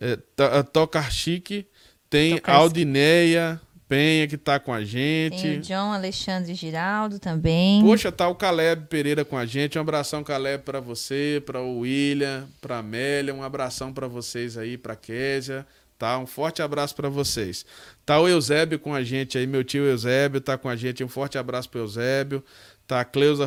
É, to- Toca Chique. Tem Toca- Aldineia Penha que tá com a Tem o gente. John Alexandre Giraldo também. Poxa, tá o Caleb Pereira com a gente. Um abração, Caleb, para você, para o William, para Amélia. Um abração para vocês aí, para Késia. Tá? Um forte abraço para vocês. Tá o Eusébio com a gente aí, meu tio Eusébio tá com a gente. Um forte abraço pro Eusébio. Tá a Cleusa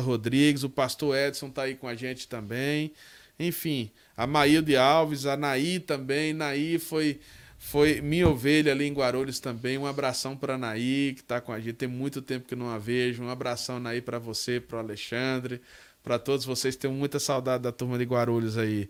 Rodrigues, o pastor Edson tá aí com a gente também. Enfim, a Maílde Alves, a Naí também. Naí foi foi minha ovelha ali em Guarulhos também. Um abração para Naí, que tá com a gente. Tem muito tempo que não a vejo. Um abração, Naí, para você, para o Alexandre, para todos vocês. Tenho muita saudade da turma de Guarulhos aí.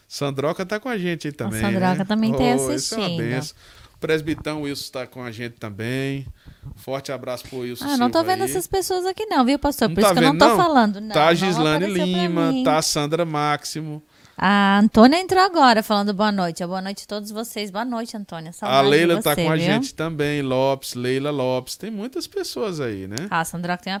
Sandroca tá com a gente aí também. Sandroca né? também tá isso é uma assistindo. benção. Presbitão Wilson está com a gente também. Forte abraço pro Wilson. Ah, não tô Silva vendo aí. essas pessoas aqui não, viu, pastor? Não Por tá isso que eu não tô não? falando. Não, Tá a não Gislane Lima, tá a Sandra Máximo, A Antônia entrou agora falando boa noite. Boa noite a todos vocês. Boa noite, Antônia. a Saudade Leila de tá você, com a viu? gente também, Lopes, Leila Lopes. Tem muitas pessoas aí, né? Ah, Sandra, tem uma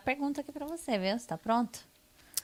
pergunta aqui pra você, viu? Você tá pronto?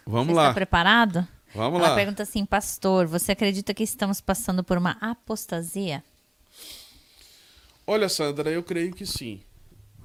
Vamos você lá, está preparado? vamos Ela lá. pergunta assim, pastor, você acredita que estamos passando por uma apostasia? Olha, Sandra, eu creio que sim.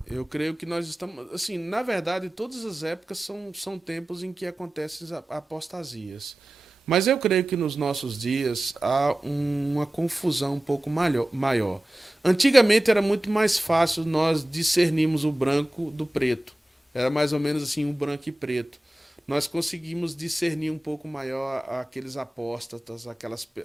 Eu creio que nós estamos. Assim, na verdade, todas as épocas são, são tempos em que acontecem as apostasias. Mas eu creio que nos nossos dias há uma confusão um pouco maior. Antigamente era muito mais fácil nós discernirmos o branco do preto. Era mais ou menos assim, um branco e preto. Nós conseguimos discernir um pouco maior aqueles apóstatas, aquelas,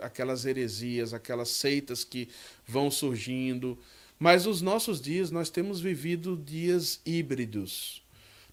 aquelas heresias, aquelas seitas que vão surgindo. Mas nos nossos dias nós temos vivido dias híbridos.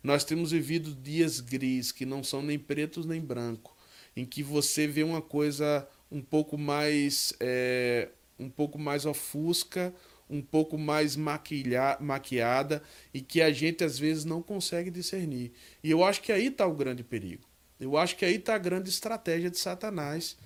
Nós temos vivido dias gris, que não são nem pretos nem branco, em que você vê uma coisa um pouco mais é, um pouco mais ofusca, um pouco mais maquilha, maquiada e que a gente às vezes não consegue discernir. E eu acho que aí está o grande perigo. Eu acho que aí está a grande estratégia de Satanás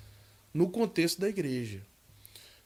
no contexto da igreja.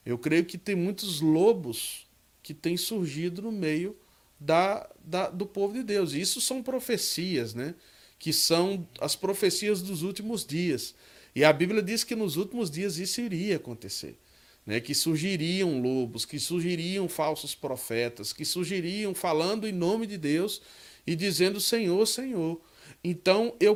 Eu creio que tem muitos lobos que têm surgido no meio da, da, do povo de Deus. E isso são profecias, né? Que são as profecias dos últimos dias. E a Bíblia diz que nos últimos dias isso iria acontecer né, que surgiriam lobos, que surgiriam falsos profetas, que surgiriam falando em nome de Deus e dizendo Senhor, Senhor. Então, eu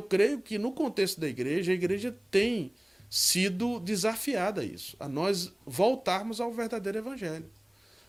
creio que no contexto da igreja, a igreja tem sido desafiada a isso, a nós voltarmos ao verdadeiro evangelho,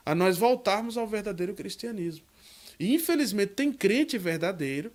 a nós voltarmos ao verdadeiro cristianismo. E infelizmente tem crente verdadeiro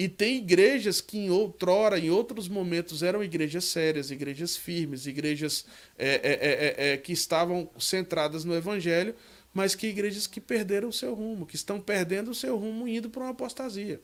e tem igrejas que em outrora, em outros momentos, eram igrejas sérias, igrejas firmes, igrejas é, é, é, é, é que estavam centradas no Evangelho, mas que igrejas que perderam o seu rumo, que estão perdendo o seu rumo indo para uma apostasia.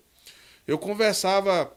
Eu conversava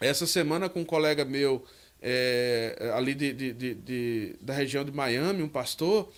essa semana com um colega meu é, ali de, de, de, da região de Miami, um pastor,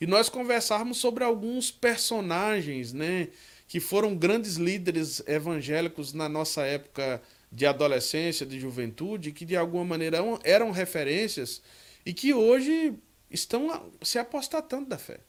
e nós conversávamos sobre alguns personagens, né? Que foram grandes líderes evangélicos na nossa época de adolescência, de juventude, que de alguma maneira eram referências e que hoje estão se apostatando da fé.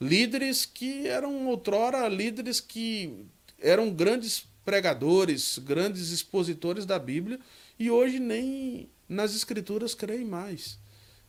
Líderes que eram outrora líderes que eram grandes pregadores, grandes expositores da Bíblia e hoje nem nas escrituras creem mais.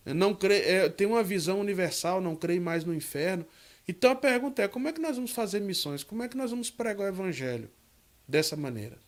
Não crê, é, tem uma visão universal, não creem mais no inferno. Então a pergunta é: como é que nós vamos fazer missões? Como é que nós vamos pregar o evangelho dessa maneira?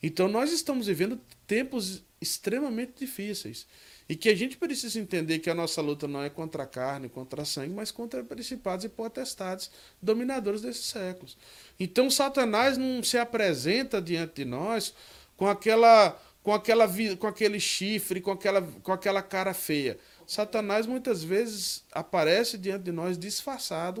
Então nós estamos vivendo tempos extremamente difíceis e que a gente precisa entender que a nossa luta não é contra a carne, contra a sangue, mas contra principados e potestades dominadores desses séculos. Então Satanás não se apresenta diante de nós com aquela com aquela com aquele chifre, com aquela com aquela cara feia. Satanás muitas vezes aparece diante de nós disfarçado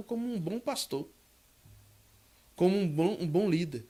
como um bom pastor, como um bom, um bom líder.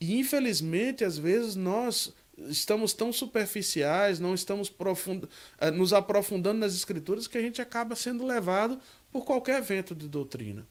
E infelizmente, às vezes, nós estamos tão superficiais, não estamos profund... Eh, nos aprofundando nas escrituras que a gente acaba sendo levado por qualquer evento de doutrina.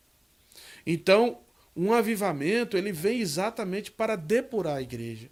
Então, um avivamento, ele vem exatamente para depurar a igreja.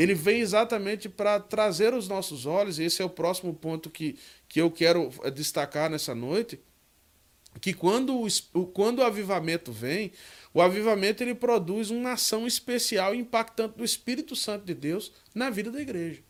Ele vem exatamente para trazer os nossos olhos, e esse é o próximo ponto que, que eu quero eh, destacar nessa noite, que quando o, quando o avivamento vem, o avivamento ele produz uma ação especial impactante do Espírito Santo de Deus na vida da igreja.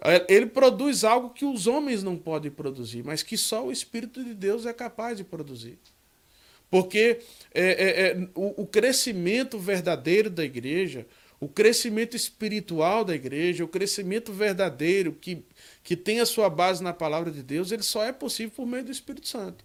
É, ele produz algo que os homens não podem produzir, mas que só o Espírito de Deus é capaz de produzir. Porque é, é, é, o, o crescimento verdadeiro da igreja, o crescimento espiritual da igreja, o crescimento verdadeiro que, que tem a sua base na palavra de Deus, ele só é possível por meio do Espírito Santo.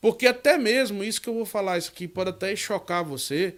Porque até mesmo isso que eu vou falar, isso aqui pode até chocar você,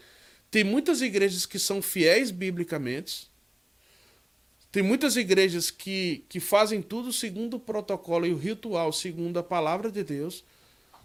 tem muitas igrejas que são fiéis biblicamente, tem muitas igrejas que, que fazem tudo segundo o protocolo e o ritual, segundo a palavra de Deus,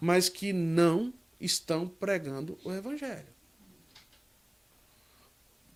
mas que não estão pregando o Evangelho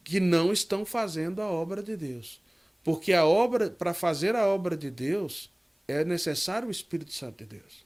que não estão fazendo a obra de Deus. Porque a obra, para fazer a obra de Deus, é necessário o Espírito Santo de Deus.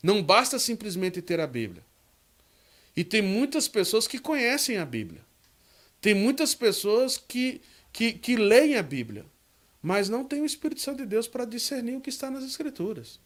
Não basta simplesmente ter a Bíblia. E tem muitas pessoas que conhecem a Bíblia. Tem muitas pessoas que, que, que leem a Bíblia, mas não tem o Espírito Santo de Deus para discernir o que está nas Escrituras.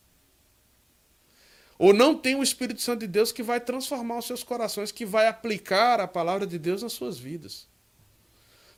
Ou não tem o Espírito Santo de Deus que vai transformar os seus corações, que vai aplicar a palavra de Deus nas suas vidas.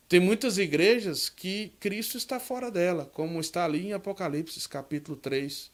Tem muitas igrejas que Cristo está fora dela, como está ali em Apocalipse, capítulo 3,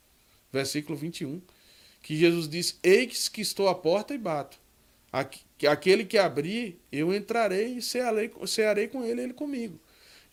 versículo 21, que Jesus diz: Eis que estou à porta e bato. Aquele que abrir, eu entrarei e cearei, cearei com ele, ele comigo.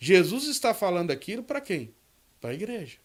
Jesus está falando aquilo para quem? Para a igreja.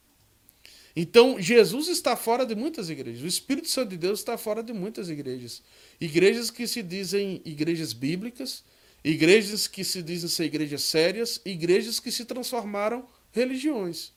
Então, Jesus está fora de muitas igrejas. O Espírito Santo de Deus está fora de muitas igrejas. Igrejas que se dizem igrejas bíblicas, igrejas que se dizem ser igrejas sérias, igrejas que se transformaram religiões.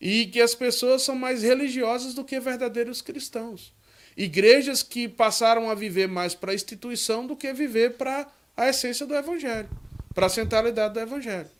E que as pessoas são mais religiosas do que verdadeiros cristãos. Igrejas que passaram a viver mais para a instituição do que viver para a essência do evangelho, para a centralidade do evangelho.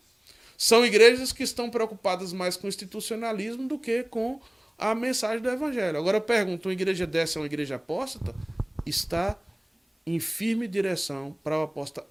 São igrejas que estão preocupadas mais com o institucionalismo do que com a mensagem do Evangelho. Agora eu pergunto: uma igreja dessa é uma igreja apóstata? Está em firme direção para aposta,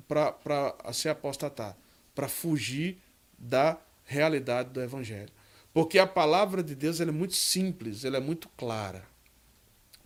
se apostatar, para fugir da realidade do Evangelho. Porque a palavra de Deus é muito simples, ela é muito clara.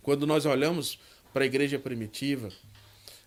Quando nós olhamos para a igreja primitiva,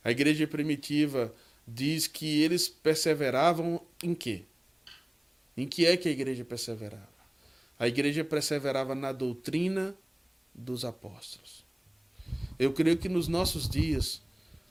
a igreja primitiva diz que eles perseveravam em quê? Em que é que a igreja perseverava? A igreja perseverava na doutrina dos apóstolos. Eu creio que nos nossos dias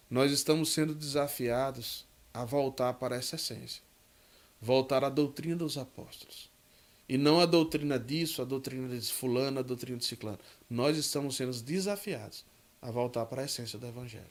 nós estamos sendo desafiados a voltar para essa essência. Voltar à doutrina dos apóstolos. E não a doutrina disso, a doutrina de fulano, a doutrina de ciclano. Nós estamos sendo desafiados a voltar para a essência do evangelho.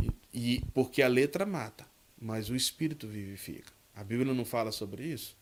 E, e porque a letra mata, mas o espírito vivifica. A Bíblia não fala sobre isso?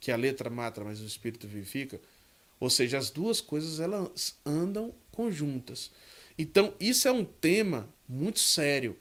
Que a letra mata, mas o espírito vivifica? Ou seja, as duas coisas elas andam conjuntas. Então, isso é um tema muito sério.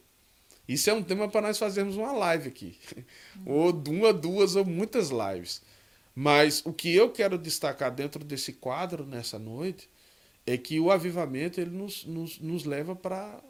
Isso é um tema para nós fazermos uma live aqui. ou uma, duas ou muitas lives. Mas o que eu quero destacar dentro desse quadro nessa noite é que o avivamento ele nos, nos, nos leva para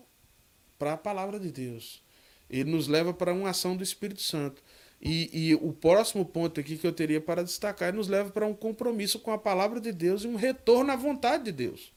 a palavra de Deus. Ele nos leva para uma ação do Espírito Santo. E, e, o próximo ponto aqui que eu teria para destacar nos leva para um compromisso com a palavra de Deus e um retorno à vontade de Deus.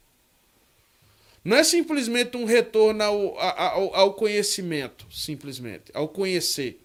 Não é simplesmente um retorno ao, ao, ao conhecimento, simplesmente, ao conhecer.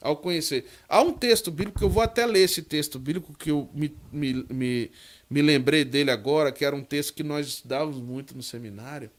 Ao conhecer. Há um texto bíblico, eu vou até ler esse texto bíblico, que eu me, me, me, me lembrei dele agora, que era um texto que nós estudávamos muito no seminário,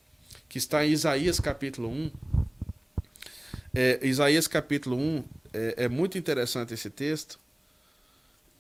que está em Isaías capítulo 1. É, Isaías capítulo 1, é, é muito interessante esse texto,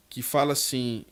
que fala assim: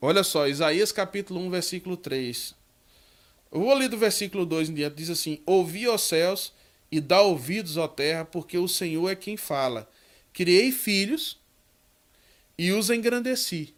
olha só, Isaías capítulo 1, versículo 3. Eu vou ler do versículo 2 em diante, diz assim: Ouvi, ó céus, e dá ouvidos, ó terra, porque o Senhor é quem fala. Criei filhos e os engrandeci,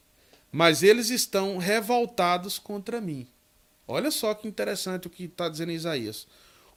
mas eles estão revoltados contra mim. Olha só que interessante o que está dizendo Isaías.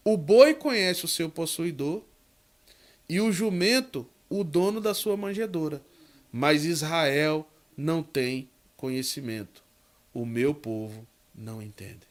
O boi conhece o seu possuidor, e o jumento o dono da sua manjedoura. Mas Israel não tem conhecimento. O meu povo não entende.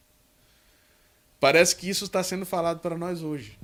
Parece que isso está sendo falado para nós hoje.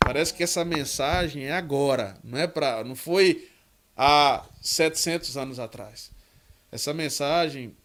Parece que essa mensagem é agora, não é para, não foi há 700 anos atrás. Essa mensagem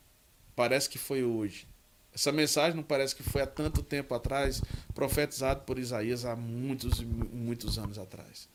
parece que foi hoje. Essa mensagem não parece que foi há tanto tempo atrás, profetizado por Isaías há muitos muitos anos atrás.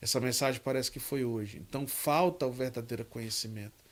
Essa mensagem parece que foi hoje. Então falta o verdadeiro conhecimento.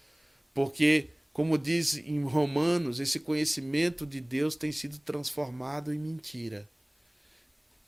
Porque, como diz em Romanos, esse conhecimento de Deus tem sido transformado em mentira.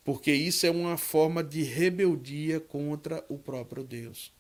Porque isso é uma forma de rebeldia contra o próprio Deus.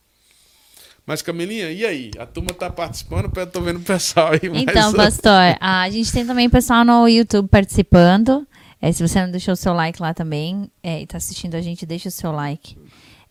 Mas, Camilinha, e aí? A turma está participando? Eu tô vendo o pessoal aí. Então, pastor, a gente tem também pessoal no YouTube participando. É, se você não deixou o seu like lá também é, e está assistindo a gente, deixa o seu like.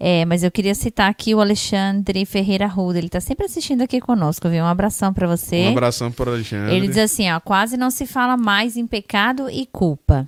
É, mas eu queria citar aqui o Alexandre Ferreira Ruda. Ele está sempre assistindo aqui conosco, viu? Um abração para você. Um abração para Alexandre. Ele diz assim, ó, quase não se fala mais em pecado e culpa.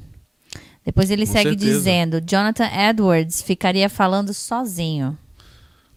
Depois ele Com segue certeza. dizendo, Jonathan Edwards ficaria falando sozinho.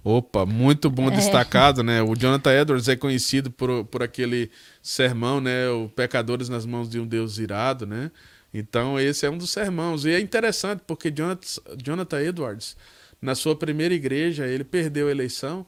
Opa, muito bom é. destacado, né? O Jonathan Edwards é conhecido por, por aquele sermão, né? O Pecadores nas mãos de um Deus irado, né? Então, esse é um dos sermãos. E é interessante porque Jonathan, Jonathan Edwards na sua primeira igreja, ele perdeu a eleição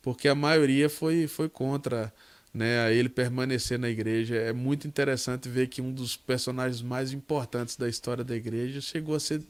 porque a maioria foi, foi contra né, a ele permanecer na igreja. É muito interessante ver que um dos personagens mais importantes da história da igreja chegou a ser,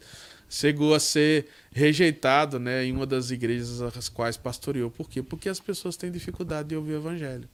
chegou a ser rejeitado né, em uma das igrejas as quais pastoreou. Por quê? Porque as pessoas têm dificuldade de ouvir o evangelho.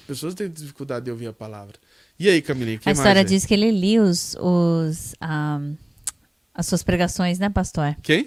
As pessoas têm dificuldade de ouvir a palavra. E aí, Camilinha, A história mais, diz que ele lia os, os, um, as suas pregações, né, pastor? Quem?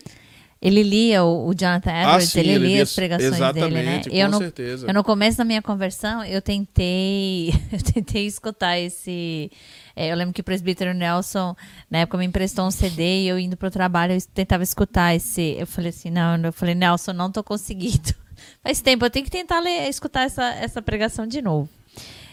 Ele lia o, o Jonathan Ah, Edwards, sim, ele, ele lia as pregações exatamente, dele, né? com Eu no, certeza. eu no começo da minha conversão, eu tentei, eu tentei escutar esse. é, eu lembro que o presbítero Nelson, na época, me emprestou um CD e eu indo pro trabalho, eu tentava escutar esse. Eu falei assim, não, eu falei, Nelson, não tô conseguindo. Faz tempo, eu tenho que tentar ler, escutar essa, essa pregação de novo.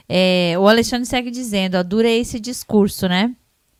É, o Alexandre segue dizendo, ó, dura esse discurso, né?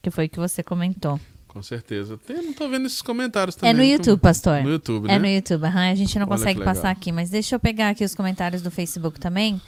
Que foi o que você comentou. Com certeza. Tem, não tô vendo esses comentários É também. no YouTube, pastor. No YouTube, É né? no YouTube, aham, a gente não Olha consegue passar aqui, mas deixa eu pegar aqui os comentários do Facebook também.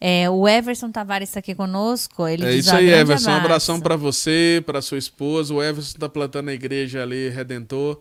É, o Everson Tavares está aqui conosco. Ele É diz, isso aí, Everson. Um abraço. abração para você, para sua esposa. O Everson tá plantando a igreja ali, Redentor,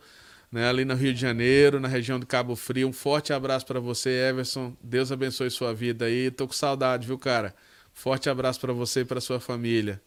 né, ali no Rio de Janeiro, na região do Cabo Frio. Um forte abraço para você, Everson. Deus abençoe sua vida aí. Tô com saudade, viu, cara? Forte abraço para você e para sua família.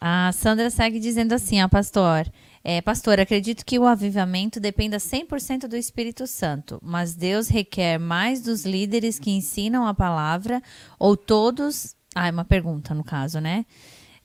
A Sandra segue dizendo assim, ó, pastor. É, pastor, acredito que o avivamento dependa 100% do Espírito Santo, mas Deus requer mais dos líderes que ensinam a palavra ou todos. Ah, é uma pergunta no caso, né?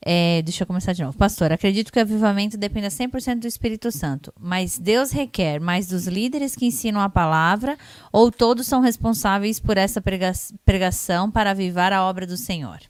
É, deixa eu começar de novo. Pastor, acredito que o avivamento dependa 100% do Espírito Santo, mas Deus requer mais dos líderes que ensinam a palavra ou todos são responsáveis por essa prega- pregação para avivar a obra do Senhor?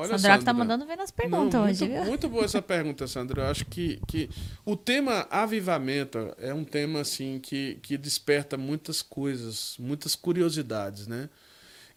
Olha, Sandraco tá Sandra. mandando ver nas perguntas Não, hoje, muito, muito boa essa pergunta, Sandra. Eu acho que, que o tema avivamento é um tema assim que, que desperta muitas coisas, muitas curiosidades, né?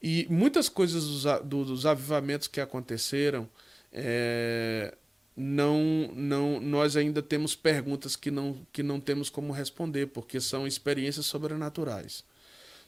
E muitas coisas dos, do- dos avivamentos que aconteceram, é, não, não, nós ainda temos perguntas que não, que não temos como responder, porque são experiências sobrenaturais.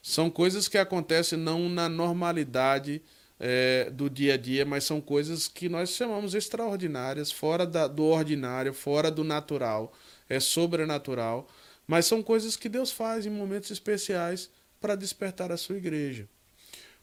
São coisas que acontecem não na normalidade é, do dia a dia, mas são coisas que nós chamamos extraordinárias, fora da- do ordinário, fora do natural, é sobrenatural, mas são coisas que Deus faz em momentos especiais para despertar a sua igreja.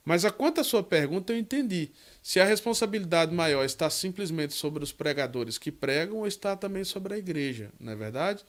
Mas a quanto à sua pergunta, eu entendi. Se a responsabilidade maior está simplesmente sobre os pregadores que pregam ou está também sobre a igreja, não é verdade?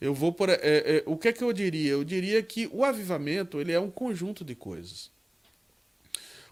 Eu vou por. é, é, o que é que eu diria? Eu diria que o avivamento ele é um conjunto de coisas.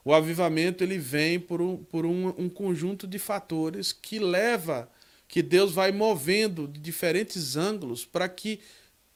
O avivamento ele vem por um, por um, um conjunto de fatores que leva, que Deus vai movendo de diferentes ângulos para que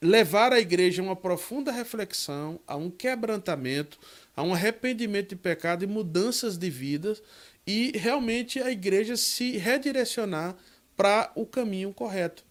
levar a igreja a uma profunda reflexão, a um quebrantamento, a um arrependimento de pecado e mudanças de vidas e realmente a igreja se redirecionar para o caminho correto.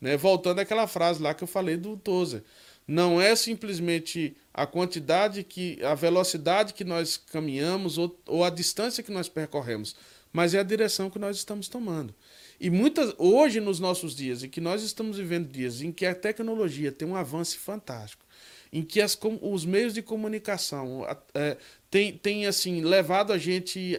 Né? Voltando àquela frase lá que eu falei do Tozer. Não é simplesmente a quantidade que, a velocidade que nós caminhamos ou, ou a distância que nós percorremos, mas é a direção que nós estamos tomando. E muitas, hoje nos nossos dias, em que nós estamos vivendo dias em que a tecnologia tem um avanço fantástico, em que as, os meios de comunicação é, tem, tem assim levado a gente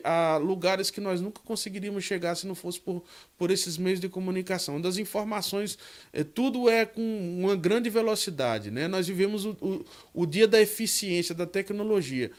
a lugares que nós nunca conseguiríamos chegar se não fosse por, por esses meios de comunicação. Das informações, é, tudo é com uma grande velocidade. Né? Nós vivemos o, o, o dia da eficiência da tecnologia.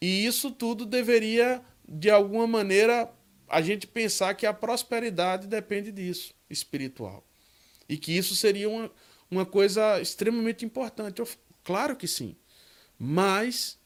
E isso tudo deveria, de alguma maneira, a gente pensar que a prosperidade depende disso, espiritual. E que isso seria uma, uma coisa extremamente importante. Eu- claro que sim. Mas,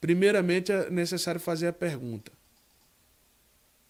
primeiramente, é necessário fazer a pergunta: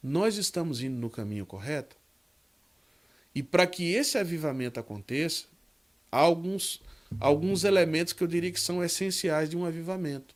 nós estamos indo no caminho correto? E para que esse avivamento aconteça, há alguns, alguns elementos que eu diria que são essenciais de um avivamento.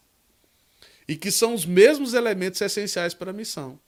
E que são os mesmos elementos essenciais para a missão.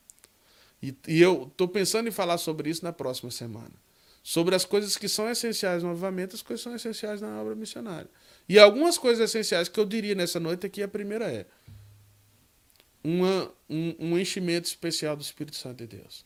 E, e eu estou pensando em falar sobre isso na próxima semana. Sobre as coisas que são essenciais no avivamento, as coisas que são essenciais na obra missionária. E algumas coisas essenciais que eu diria nessa noite aqui, a primeira é uma, um, um enchimento especial do Espírito Santo de Deus.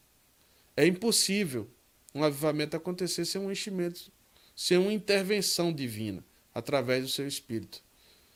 É impossível um avivamento acontecer sem um enchimento, sem uma intervenção divina através do seu Espírito.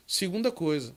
Segunda coisa,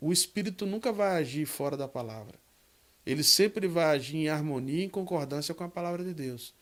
o Espírito nunca vai agir fora da palavra. Ele sempre vai agir em harmonia e em concordância com a palavra de Deus.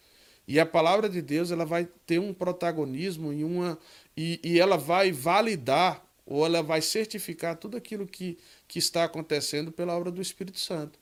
E a palavra de Deus ela vai ter um protagonismo e, uma, e, e ela vai validar ou ela vai certificar tudo aquilo que, que está acontecendo pela obra do Espírito Santo.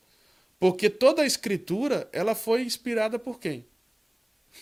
Porque toda a escritura ela foi inspirada por quem?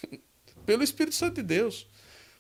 Pelo Espírito Santo de Deus.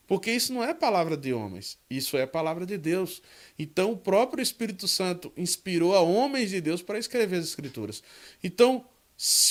Porque isso não é palavra de homens, isso é palavra de Deus. Então o próprio Espírito Santo inspirou a homens de Deus para escrever as escrituras. Então,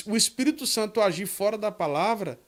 o Espírito Santo agir fora da palavra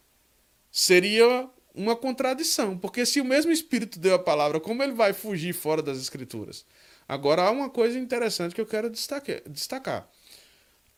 seria uma contradição, porque se o mesmo Espírito deu a palavra, como ele vai fugir fora das Escrituras? Agora há uma coisa interessante que eu quero destacar.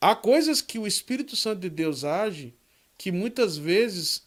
Há coisas que o Espírito Santo de Deus age que muitas vezes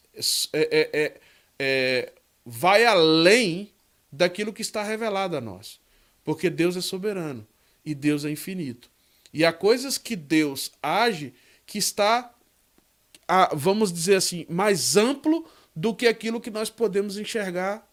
é, é, é, é vai além daquilo que está revelado a nós. Porque Deus é soberano e Deus é infinito. E há coisas que Deus age que está, vamos dizer assim, mais amplo do que aquilo que nós podemos enxergar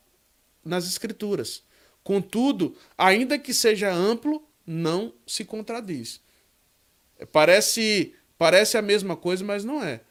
nas Escrituras. Contudo, ainda que seja amplo, não se contradiz. Parece, parece a mesma coisa, mas não é.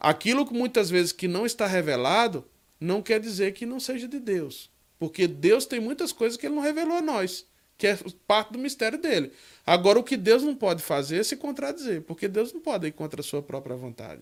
Aquilo que muitas vezes que não está revelado, não quer dizer que não seja de Deus. Porque Deus tem muitas coisas que ele não revelou a nós, que é parte do mistério dele. Agora, o que Deus não pode fazer é se contradizer, porque Deus não pode ir contra a sua própria vontade.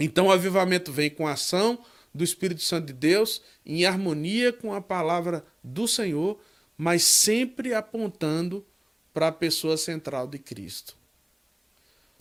Então, o avivamento vem com a ação do Espírito Santo de Deus, em harmonia com a palavra do Senhor, mas sempre apontando para a pessoa central de Cristo.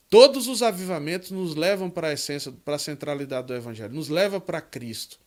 Todos os avivamentos nos levam para a essência, para a centralidade do Evangelho, nos leva para Cristo.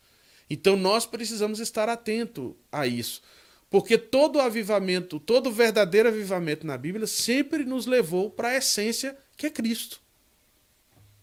Então nós precisamos estar atento a isso. Porque todo avivamento, todo verdadeiro avivamento na Bíblia sempre nos levou para a essência que é Cristo.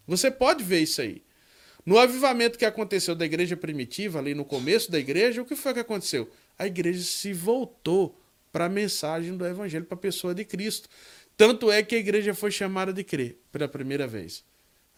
Você pode ver isso aí. No avivamento que aconteceu da igreja primitiva, ali no começo da igreja, o que foi que aconteceu? A igreja se voltou para a mensagem do evangelho, para a pessoa de Cristo. Tanto é que a igreja foi chamada de crer pela primeira vez.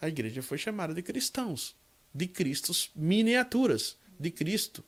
A igreja foi chamada de cristãos, de cristos miniaturas de Cristo.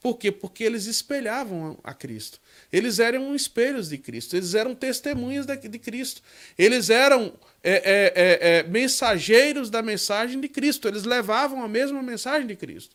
Por quê? Porque eles espelhavam a Cristo. Eles eram espelhos de Cristo. Eles eram testemunhas de Cristo. Eles eram é, é, é, é, mensageiros da mensagem de Cristo. Eles levavam a mesma mensagem de Cristo.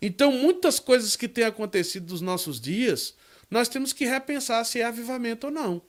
Então, muitas coisas que têm acontecido nos nossos dias, nós temos que repensar se é avivamento ou não.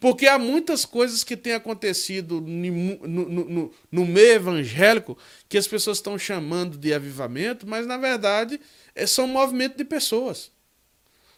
Porque há muitas coisas que têm acontecido no, no, no, no meio evangélico que as pessoas estão chamando de avivamento, mas na verdade é, são movimento de pessoas,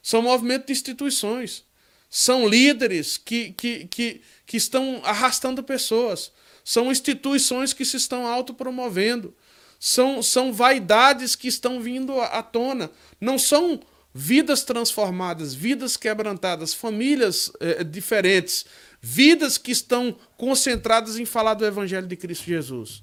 são movimento de instituições, são líderes que, que, que, que estão arrastando pessoas, são instituições que se estão autopromovendo, são, são vaidades que estão vindo à, tona, não são vidas transformadas, vidas quebrantadas, famílias eh, diferentes, vidas que estão concentradas em falar do Evangelho de Cristo Jesus.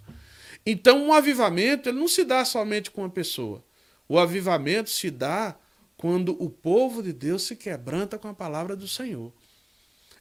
Então, um avivamento ele não se dá somente com uma pessoa. O avivamento se dá quando o povo de Deus se quebranta com a palavra do Senhor.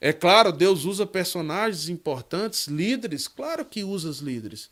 É claro, Deus usa personagens importantes, líderes, claro que usa os líderes.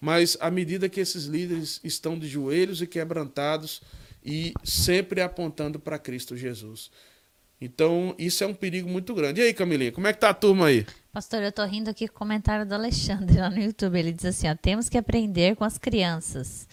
Mas à medida que esses líderes estão de joelhos e quebrantados, e sempre apontando para Cristo Jesus. Então, isso é um perigo muito grande. E aí, Camilinha, como é que tá a turma aí? Pastor, eu tô rindo aqui com o comentário do Alexandre lá no YouTube. Ele diz assim: ó, temos que aprender com as crianças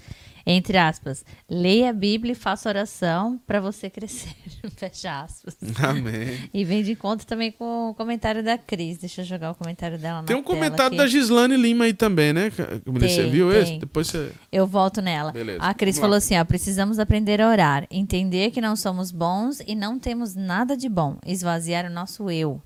entre aspas, leia a Bíblia e faça oração para você crescer. Fecha aspas. Amém. E vem de encontro também com o comentário da Cris. Deixa eu jogar o comentário dela Tem um comentário da Gislane Lima aí também, né? Tem, você viu tem. esse? Depois você... Eu volto nela. Beleza. A Cris falou assim, ó, precisamos aprender a orar, entender que não somos bons e não temos nada de bom, esvaziar o nosso eu.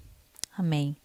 Amém.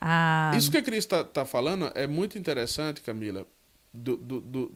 Ah... Isso que a Cris está tá falando é muito interessante, Camila, do, do do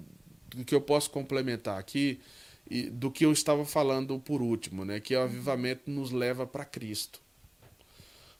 que eu posso complementar aqui e do que eu estava falando por último, né, que o avivamento nos leva para Cristo.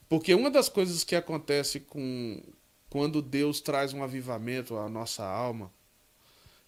Porque uma das coisas que acontece com quando Deus traz um avivamento à nossa alma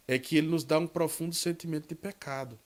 é que ele nos dá um profundo sentimento de pecado.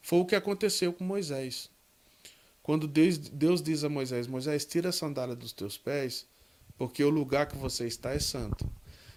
Foi o que aconteceu com Moisés. Quando Deus, Deus diz a Moisés: Moisés, tira a sandália dos teus pés, porque o lugar que você está é santo.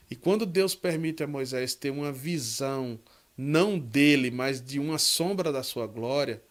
E quando Deus permite a Moisés ter uma visão, não dele, mas de uma sombra da sua glória,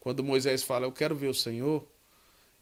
quando Moisés fala, eu quero ver o Senhor,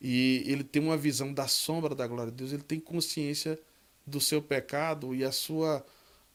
e ele tem uma visão da sombra da glória de Deus, ele tem consciência do seu pecado e a sua,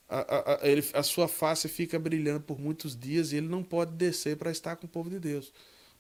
a, a, ele, a sua face fica brilhando por muitos dias e ele não pode descer para estar com o povo de Deus.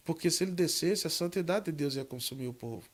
Porque se ele descesse, a santidade de Deus ia consumir o povo.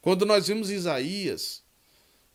Quando nós vimos Isaías,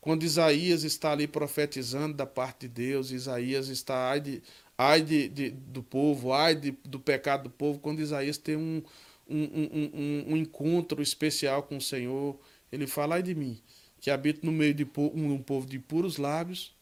quando Isaías está ali profetizando da parte de Deus, Isaías está, ai, de, ai de, de do povo, ai de, do pecado do povo, quando Isaías tem um, um, um, um, encontro especial com o Senhor, ele fala, ai de mim, que habito no meio de um, um povo de puros lábios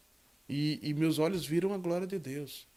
e, e meus olhos viram a glória de Deus.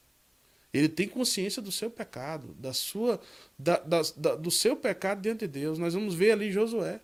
Ele tem consciência do seu pecado, da sua, da, da, da, do seu pecado diante de Deus. Nós vamos ver ali Josué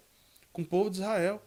com o povo de Israel,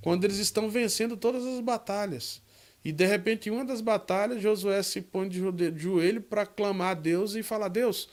quando eles estão vencendo todas as batalhas. E de repente, em uma das batalhas, Josué se põe de joelho para clamar a Deus e falar: Deus,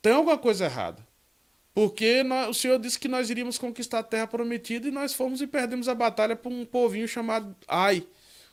tem alguma coisa errada. Porque nós, o Senhor disse que nós iríamos conquistar a terra prometida e nós fomos e perdemos a batalha para um povinho chamado Ai.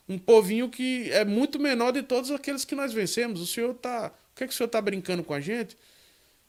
Um povinho que é muito menor de todos aqueles que nós vencemos. O Senhor está. O que, é que o Senhor está brincando com a gente?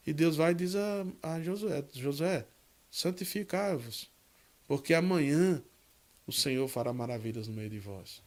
E Deus vai e diz a, a Josué: Josué, santificai-vos, porque amanhã o Senhor fará maravilhas no meio de vós.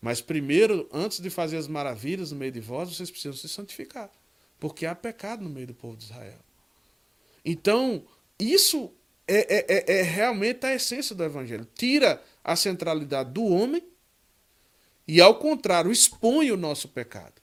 Mas primeiro, antes de fazer as maravilhas no meio de vós, vocês precisam se santificar. Porque há pecado no meio do povo de Israel. Então, isso é, é, é, é realmente a essência do Evangelho. Tira a centralidade do homem e, ao contrário, expõe o nosso pecado.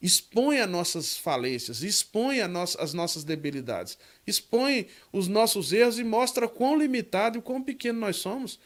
Expõe as nossas falências, expõe nossa, as nossas debilidades, expõe os nossos erros e mostra quão limitado e quão pequeno nós somos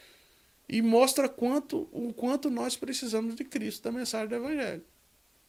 e mostra quanto, o quanto nós precisamos de Cristo, da mensagem do Evangelho.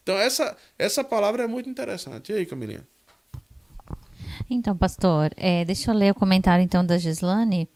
Então, essa, essa palavra é muito interessante. E aí, Camilinha? Então, pastor, é, deixa eu ler o comentário então da Gislane.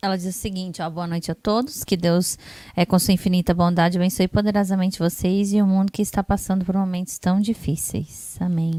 Ela diz o seguinte: ó, boa noite a todos. Que Deus, é, com sua infinita bondade, abençoe poderosamente vocês e o mundo que está passando por momentos tão difíceis. Amém.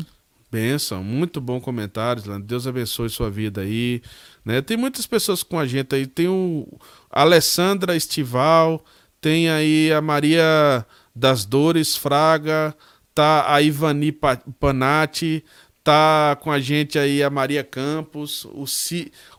Benção, muito bom comentário, Deus abençoe sua vida aí. Né? Tem muitas pessoas com a gente aí. Tem o Alessandra Estival, tem aí a Maria das Dores Fraga, tá a Ivani Panati, tá com a gente aí a Maria Campos, o,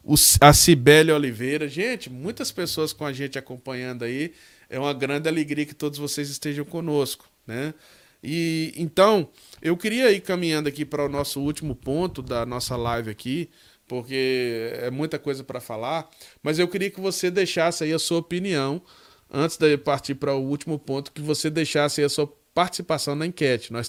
o a Cibele Oliveira. Gente, muitas pessoas com a gente acompanhando aí. É uma grande alegria que todos vocês estejam conosco, né? E então, eu queria ir caminhando aqui para o nosso último ponto da nossa live aqui, porque é muita coisa para falar, mas eu queria que você deixasse aí a sua opinião antes de partir para o último ponto, que você deixasse aí a sua participação na enquete. Nós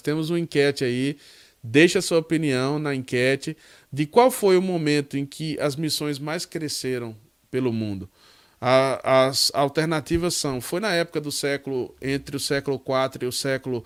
temos uma enquete aí, deixa a sua opinião na enquete de qual foi o momento em que as missões mais cresceram pelo mundo. A, as alternativas são, foi na época do século, entre o século IV e o século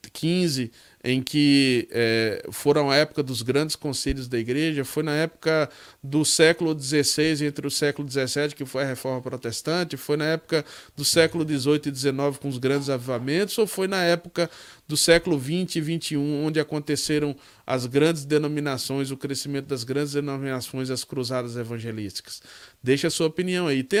XV, eh, em que é, foram a época dos grandes concílios da igreja, foi na época do século XVI entre o século XVII, que foi a reforma protestante, foi na época do século XVIII e XIX com os grandes avivamentos, ou foi na época do século XX e XXI, onde aconteceram as grandes denominações, o crescimento das grandes denominações, as cruzadas evangelísticas. Deixa a sua opinião aí. Tem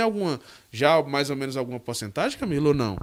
alguma, já mais ou menos alguma porcentagem, Camilo, ou não?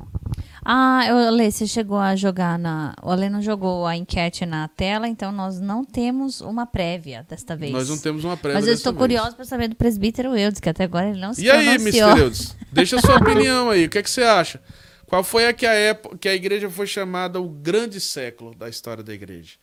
Ah, o Lê, você chegou a jogar na. O Alê não jogou a enquete na tela, então nós não temos uma prévia desta vez. Nós não temos uma prévia. Mas eu estou curioso para saber do presbítero Eudes, que até agora ele não se E aí, Mr. Eudes? Deixa a sua opinião aí. O que, é que você acha? Qual foi a que a, época, que a igreja foi chamada o grande século da história da igreja?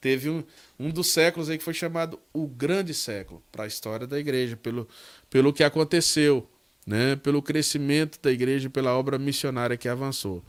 Teve um, um dos séculos aí que foi chamado o grande século para a história da igreja, pelo, pelo que aconteceu né, pelo crescimento da igreja pela obra missionária que avançou.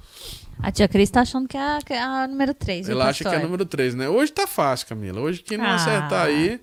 A tia Cris está achando que é a, que é a número 3. Ela acha que é a número 3, né? Hoje tá fácil, Camila. Hoje quem não ah. acertar aí,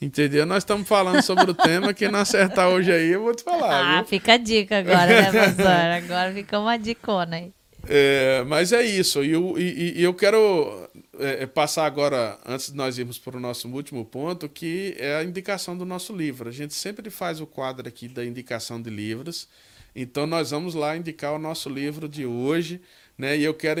entendeu? Nós estamos falando sobre o tema, quem não acertar hoje aí, eu vou te falar. Ah, viu? fica a dica agora, né, pastor? Agora fica uma dicona aí. É, mas é isso. E eu, e, e eu quero é, é, passar agora, antes de nós irmos para o nosso último ponto, que é a indicação do nosso livro. A gente sempre faz o quadro aqui da indicação de livros. Então nós vamos lá indicar o nosso livro de hoje, né? E eu quero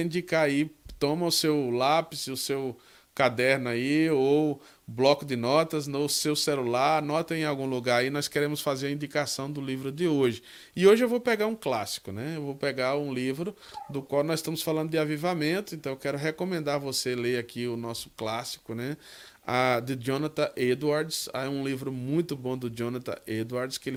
indicar aí, toma o seu lápis, o seu caderno aí, ou bloco de notas no seu celular, anota em algum lugar aí, nós queremos fazer a indicação do livro de hoje. E hoje eu vou pegar um clássico, né? Eu vou pegar um livro do qual nós estamos falando de avivamento, então eu quero recomendar você ler aqui o nosso clássico, né? A, de Jonathan Edwards, é um livro muito bom do Jonathan Edwards, que ele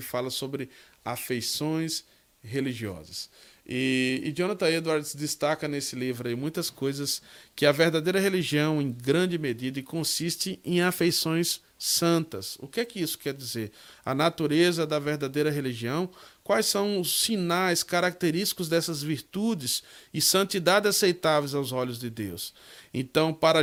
fala sobre afeições religiosas. E, e, Jonathan Edwards destaca nesse livro aí muitas coisas que a verdadeira religião, em grande medida, consiste em afeições santas. O que é que isso quer dizer? A natureza da verdadeira religião, quais são os sinais característicos dessas virtudes e santidade aceitáveis aos olhos de Deus. Então, para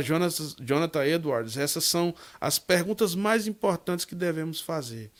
Jonathan Edwards, essas são as perguntas mais importantes que devemos fazer.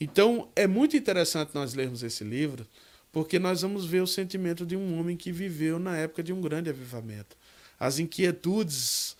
Então, é muito interessante nós lermos esse livro porque nós vamos ver o sentimento de um homem que viveu na época de um grande avivamento. as inquietudes,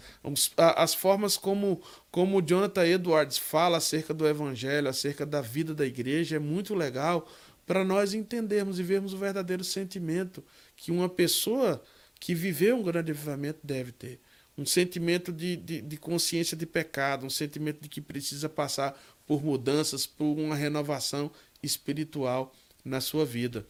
as formas como, como Jonathan Edwards fala acerca do evangelho, acerca da vida da igreja, é muito legal para nós entendermos e vermos o verdadeiro sentimento que uma pessoa que viveu um grande avivamento deve ter. Um sentimento de, de, de consciência de pecado, um sentimento de que precisa passar por mudanças, por uma renovação espiritual na sua vida.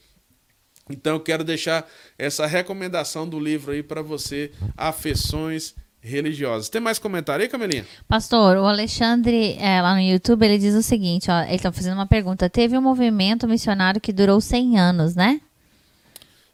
Então eu quero deixar essa recomendação do livro aí para você, Afeições Religiosas. Tem mais comentário aí, Camelinha? Pastor, o Alexandre, é, lá no YouTube, ele diz o seguinte, ó, ele está fazendo uma pergunta. Teve um movimento missionário que durou 100 anos, né?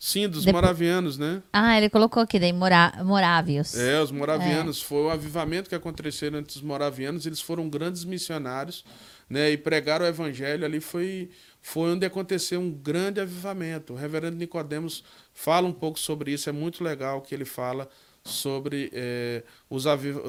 Sim, dos Depois... moravianos, né? Ah, ele colocou aqui, daí mora... morávios. É, os moravianos. É. Foi o avivamento que aconteceu entre os moravianos. Eles foram grandes missionários, né? E pregaram o evangelho ali foi foi onde aconteceu um grande avivamento. O reverendo Nicodemos fala um pouco sobre isso, é muito legal que ele fala sobre, é, os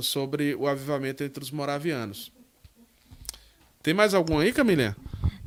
sobre o avivamento entre os moravianos. Tem mais algum aí, Camilinha?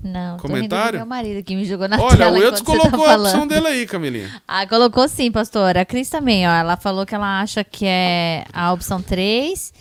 Não, comentário. meu marido que me jogou na Olha, tela o Eudes colocou tá a opção dele aí, Camilinha. Ah, colocou sim, pastora. A Cris também, ó. Ela falou que ela acha que é a opção 3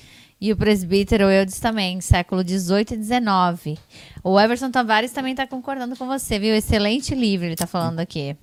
e o presbítero Eudes também, século 18 e 19. O Everson Tavares também está concordando com você, viu? Excelente livro, ele está falando aqui.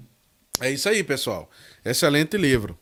É isso aí, pessoal. Excelente livro.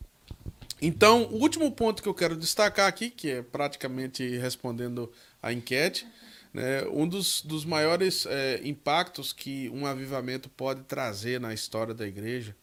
Então, o último ponto que eu quero destacar aqui, que é praticamente respondendo à enquete, né, um dos, dos maiores é, impactos que um avivamento pode trazer na história da igreja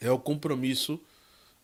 é o compromisso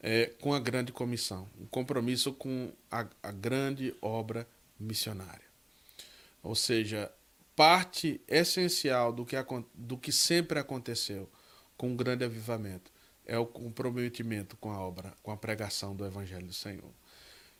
é, com a grande comissão, um compromisso com a, a grande obra missionária. Ou seja, parte essencial do que, do que sempre aconteceu com o grande avivamento é o comprometimento com a obra, com a pregação do Evangelho do Senhor.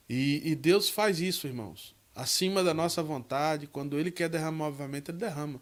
E, e, Deus faz isso, irmãos, acima da nossa vontade, quando Ele quer derramar o avivamento, Ele derrama.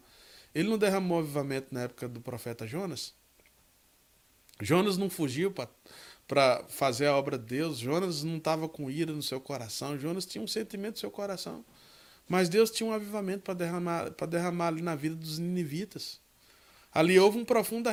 Ele não derramou o avivamento na época do profeta Jonas? Jonas não fugiu para para fazer a obra de Deus. Jonas não estava com ira no seu coração. Jonas tinha um sentimento no seu coração. Mas Deus tinha um avivamento para derramar, derramar ali na vida dos ninivitas. Ali houve um profundo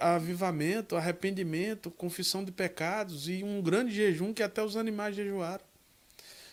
avivamento, arrependimento, confissão de pecados e um grande jejum que até os animais jejuaram.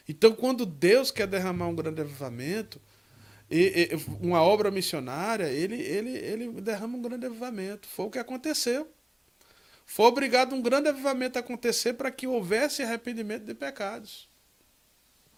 Então, quando Deus quer derramar um grande avivamento, uma obra missionária, ele, ele, ele derrama um grande avivamento. Foi o que aconteceu. Foi obrigado um grande avivamento a acontecer para que houvesse arrependimento de pecados.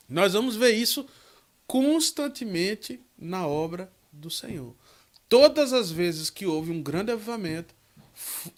Nós vamos ver isso constantemente na obra do Senhor. Todas as vezes que houve um grande avivamento,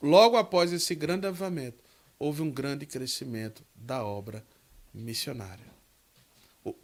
logo após esse grande avivamento, houve um grande crescimento da obra missionária.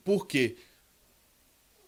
Por quê?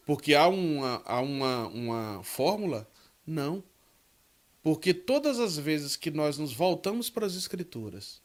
Porque há uma, há uma, uma fórmula? Não. Porque todas as vezes que nós nos voltamos para as Escrituras,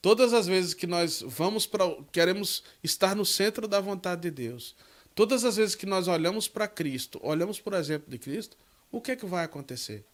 todas as vezes que nós vamos para. queremos estar no centro da vontade de Deus, todas as vezes que nós olhamos para Cristo, olhamos por exemplo de Cristo, o que é que vai acontecer?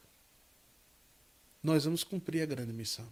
Nós vamos cumprir a grande missão.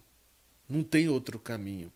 Não tem outro caminho.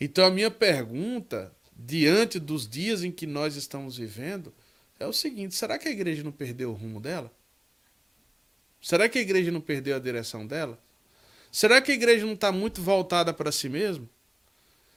Então a minha pergunta, diante dos dias em que nós estamos vivendo, é o seguinte: será que a igreja não perdeu o rumo dela? Será que a igreja não perdeu a direção dela? Será que a igreja não está muito voltada para si mesma?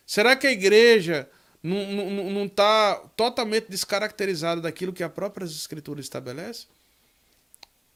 Será que a igreja não está totalmente descaracterizada daquilo que a própria Escritura estabelece?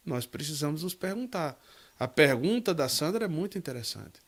Nós precisamos nos perguntar. A pergunta da Sandra é muito interessante.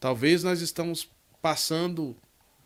Talvez nós estamos passando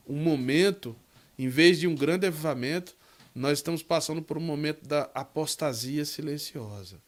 um momento, em vez de um grande avivamento, nós estamos passando por um momento da apostasia silenciosa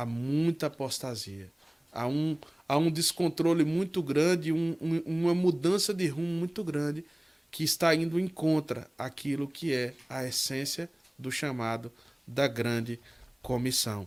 há muita apostasia. Há um, há um descontrole muito grande, um, um, uma mudança de rumo muito grande que está indo em contra aquilo que é a essência do chamado da grande comissão.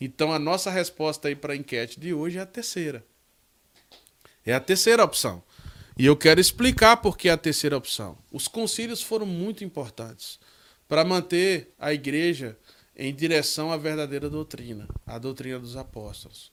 Então a nossa resposta aí para a enquete de hoje é a terceira. É a terceira opção. E eu quero explicar por que a terceira opção. Os concílios foram muito importantes para manter a igreja em direção à verdadeira doutrina, a doutrina dos apóstolos.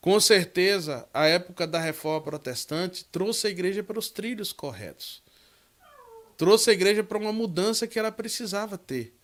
Com certeza, a época da reforma protestante trouxe a igreja para os trilhos corretos. Trouxe a igreja para uma mudança que ela precisava ter,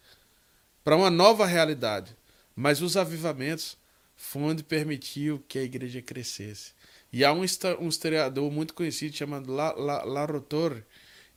para uma nova realidade. Mas os avivamentos foi onde permitiu que a igreja crescesse. E há um, historiador muito conhecido chamado La, La, La Rotor,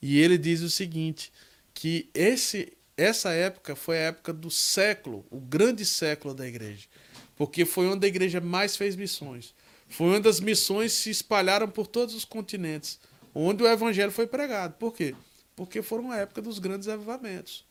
E ele diz o seguinte, que esse essa época foi a época do século, o grande século da igreja, porque foi onde a igreja mais fez missões. Foi onde as missões se espalharam por todos os continentes, onde o evangelho foi pregado. Por quê? Porque foram a época dos grandes avivamentos.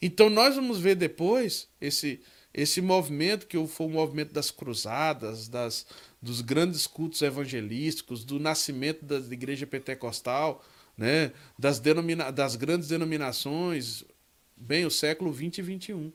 Então nós vamos ver depois esse esse movimento que foi o movimento das cruzadas, das, dos grandes cultos evangelísticos, do nascimento da igreja pentecostal, né, das, denomina das grandes denominações, bem, o século 20 e 21.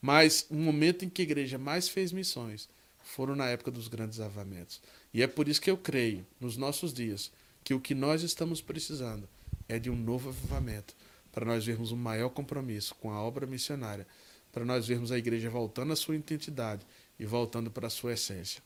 Mas o momento em que a igreja mais fez missões foram na época dos grandes avamentos. E é por isso que eu creio, nos nossos dias, que o que nós estamos precisando é de um novo avivamento, para nós vermos um maior compromisso com a obra missionária, para nós vermos a igreja voltando à sua identidade e voltando para a sua essência.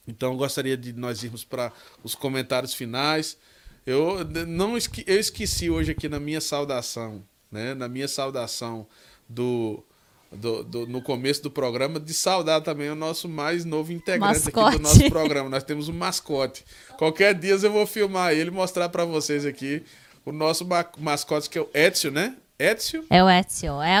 Então, eu gostaria de nós irmos para os comentários finais. Eu não eu esqueci hoje aqui na minha saudação, né, na minha saudação do, do, do, no começo do programa, de saudar também o nosso mais novo integrante mascote. aqui do nosso programa. Nós temos um mascote. Qualquer dia eu vou filmar ele e mostrar para vocês aqui o nosso mascote, que é o Ezio, né? Ezio? É o Ezio. É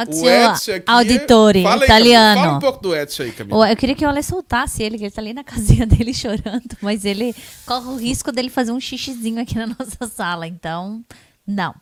o Ezio aqui Auditori, fala aí, italiano. Fala um pouco do Ezio aí, Camila. Eu queria que o Ale soltasse ele, que ele tá ali na casinha dele chorando, mas ele corre o risco dele fazer um xixizinho aqui na nossa sala, então, não.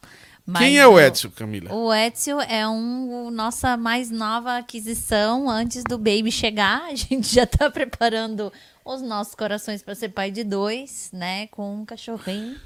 Mas Quem é o Ezio, Camila? O Ezio é um nossa mais nova aquisição antes do Baby chegar. A gente já tá preparando os nossos corações para ser pai de dois, né, com um cachorrinho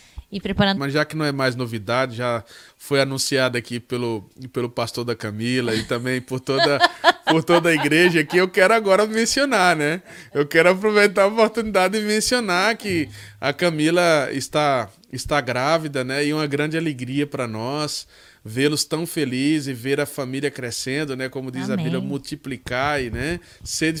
e preparando. Mas já que não é mais novidade, já foi anunciado aqui pelo, pelo pastor da Camila e também por toda, por toda a igreja aqui, eu quero agora mencionar, né? Eu quero aproveitar a oportunidade de mencionar que a Camila está, está grávida, né? E uma grande alegria para nós vê-los tão felizes e ver a família crescendo, né? Como diz Amém. a Bíblia, multiplicar e, né? Sede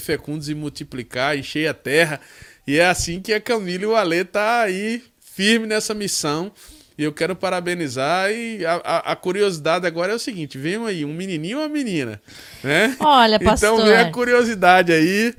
fecundos e multiplicar, encher a terra. E é assim que a Camila e o Alê tá aí firme nessa missão. E eu quero parabenizar. E a, a, a, curiosidade agora é o seguinte: vem aí, um menininho ou uma menina? Né? Olha, pastor. Então vem a curiosidade aí.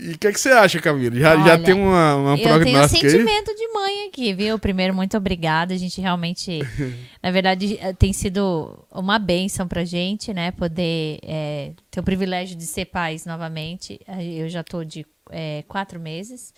E o que, é que você acha, Camila? Já, Olha, já tem uma, uma Eu tenho um sentimento aí? de mãe aqui, viu? Primeiro, muito obrigada. A gente realmente, na verdade, eh, tem sido uma bênção pra gente, né? Poder é, ter o privilégio de ser pais novamente. Eu já tô de é, quatro meses.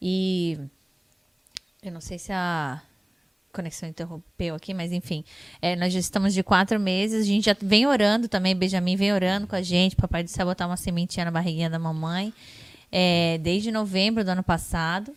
E eu não sei se a conexão interrompeu aqui, mas enfim. É, nós já estamos de quatro meses. A gente já vem orando também. Benjamin vem orando com a gente. Papai do céu botar uma sementinha na barriguinha da mamãe. É, desde novembro do ano passado.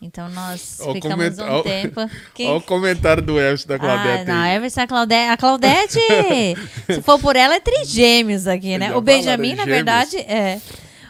Então nós o ficamos coment... um tempo. Olha o comentário do Everson da Claudete. Ah, não, a Claudete. A Claudete, se for por ela, é trigêmeos aqui, né? O Benjamin, na verdade, é.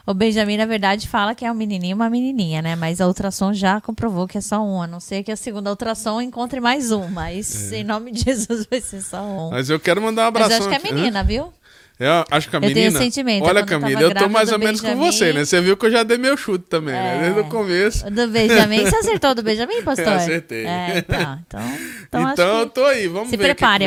O Benjamin, na verdade, fala que é um menininho e uma menininha, né? Mas a ultrassom já comprovou que é só um. A não ser que a segunda ultrassom encontre mais um. Mas é. em nome de Jesus vai ser só um. Mas eu quero mandar um abraço. Mas eu acho que é menina, viu? Eu acho que a menina. Eu tenho sentimento. Olha, Camila, eu tô mais ou menos Benjamin... com você, né? Você viu que eu já dei meu chute também, né? é... né? Desde o começo. Do Benjamin. Você acertou do Benjamin, pastor? Eu acertei. É, tá. Então, então, então eu tô aí. Vamos Se ver. Se prepare,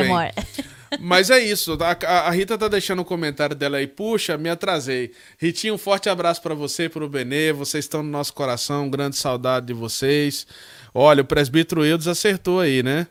amor. Mas é isso. A, a, Rita tá deixando um comentário dela aí. Puxa, me atrasei. Ritinho, um forte abraço para você, pro Benê. Vocês estão no nosso coração. grande saudade de vocês. Olha, o presbítero Eudes acertou aí, né?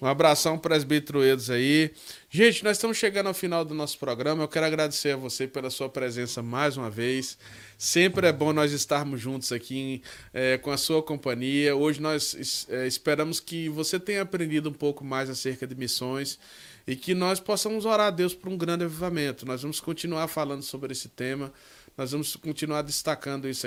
Um abração, presbítero Eudes aí. Gente, nós estamos chegando ao final do nosso programa. Eu quero agradecer a você pela sua presença mais uma vez. Sempre é bom nós estarmos juntos aqui é, com a sua companhia. Hoje nós é, esperamos que você tenha aprendido um pouco mais acerca de missões e que nós possamos orar a Deus por um grande avivamento. Nós vamos continuar falando sobre esse tema, nós vamos continuar destacando isso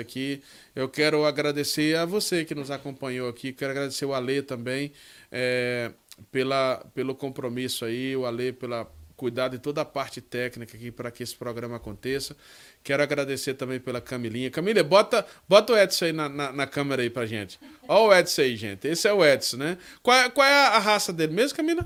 aqui. Eu quero agradecer a você que nos acompanhou aqui, quero agradecer o Alê também é, pela, pelo compromisso aí, o Alê pela cuidar de toda a parte técnica aqui para que esse programa aconteça. Quero agradecer também pela Camilinha. Camila, bota, bota o Edson aí na, na, na câmera aí pra gente. Olha o Edson aí, gente. Esse é o Edson, né? Qual, é, qual é a raça dele mesmo, Camila?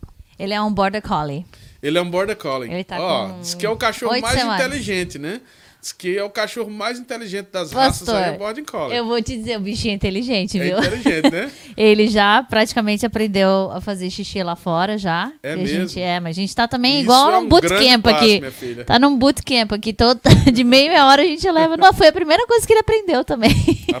Ele é um Border Collie. Ele é um Border Collie. Ele tá Ó, com diz que é o cachorro mais semanas. inteligente, né? Diz que é o cachorro mais inteligente das raças Pastor, aí, é o Border Collie. Eu vou te dizer, o bichinho é inteligente, É viu? inteligente, né? Ele já praticamente aprendeu a fazer xixi lá fora já. É E a gente, mesmo? é, mas a gente tá também Isso igual é num um bootcamp passo, aqui. Tá num bootcamp aqui, todo, de meia hora a gente leva. Não, foi a primeira coisa que ele aprendeu também. A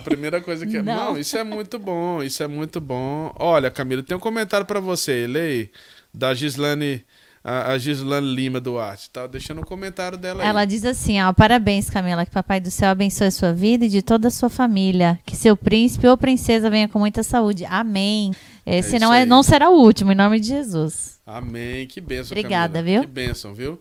primeira coisa que é. Não. Não, isso é muito bom, isso é muito bom. Olha, Camila, tem um comentário pra você, leia. Da Gislane, a, a Gislane Lima Duarte. Tá deixando um comentário dela aí. Ela diz assim, ó, parabéns, Camila, que Papai do Céu abençoe a sua vida e de toda a sua família. Que seu príncipe ou princesa venha com muita saúde. Amém. Esse isso não, é, não será o último, em nome de Jesus. Amém, que bênção, Obrigada, Camila. viu? Que bênção, viu?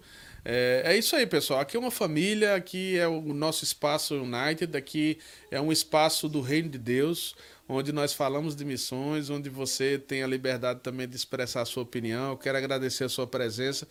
É, é isso aí, pessoal. Aqui é uma família, aqui é o nosso espaço United, aqui é um espaço do Reino de Deus, onde nós falamos de missões, onde você tem a liberdade também de expressar a sua opinião. Eu quero agradecer a sua presença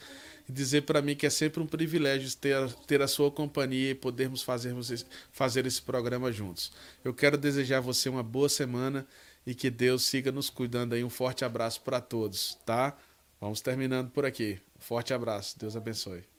e dizer para mim que é sempre um privilégio ter, a- ter a sua companhia e podermos fazermos fazer esse programa juntos. Eu quero desejar a você uma boa semana e que Deus siga nos cuidando aí. Um forte abraço para todos, tá? Vamos terminando por aqui. Forte abraço. Deus abençoe.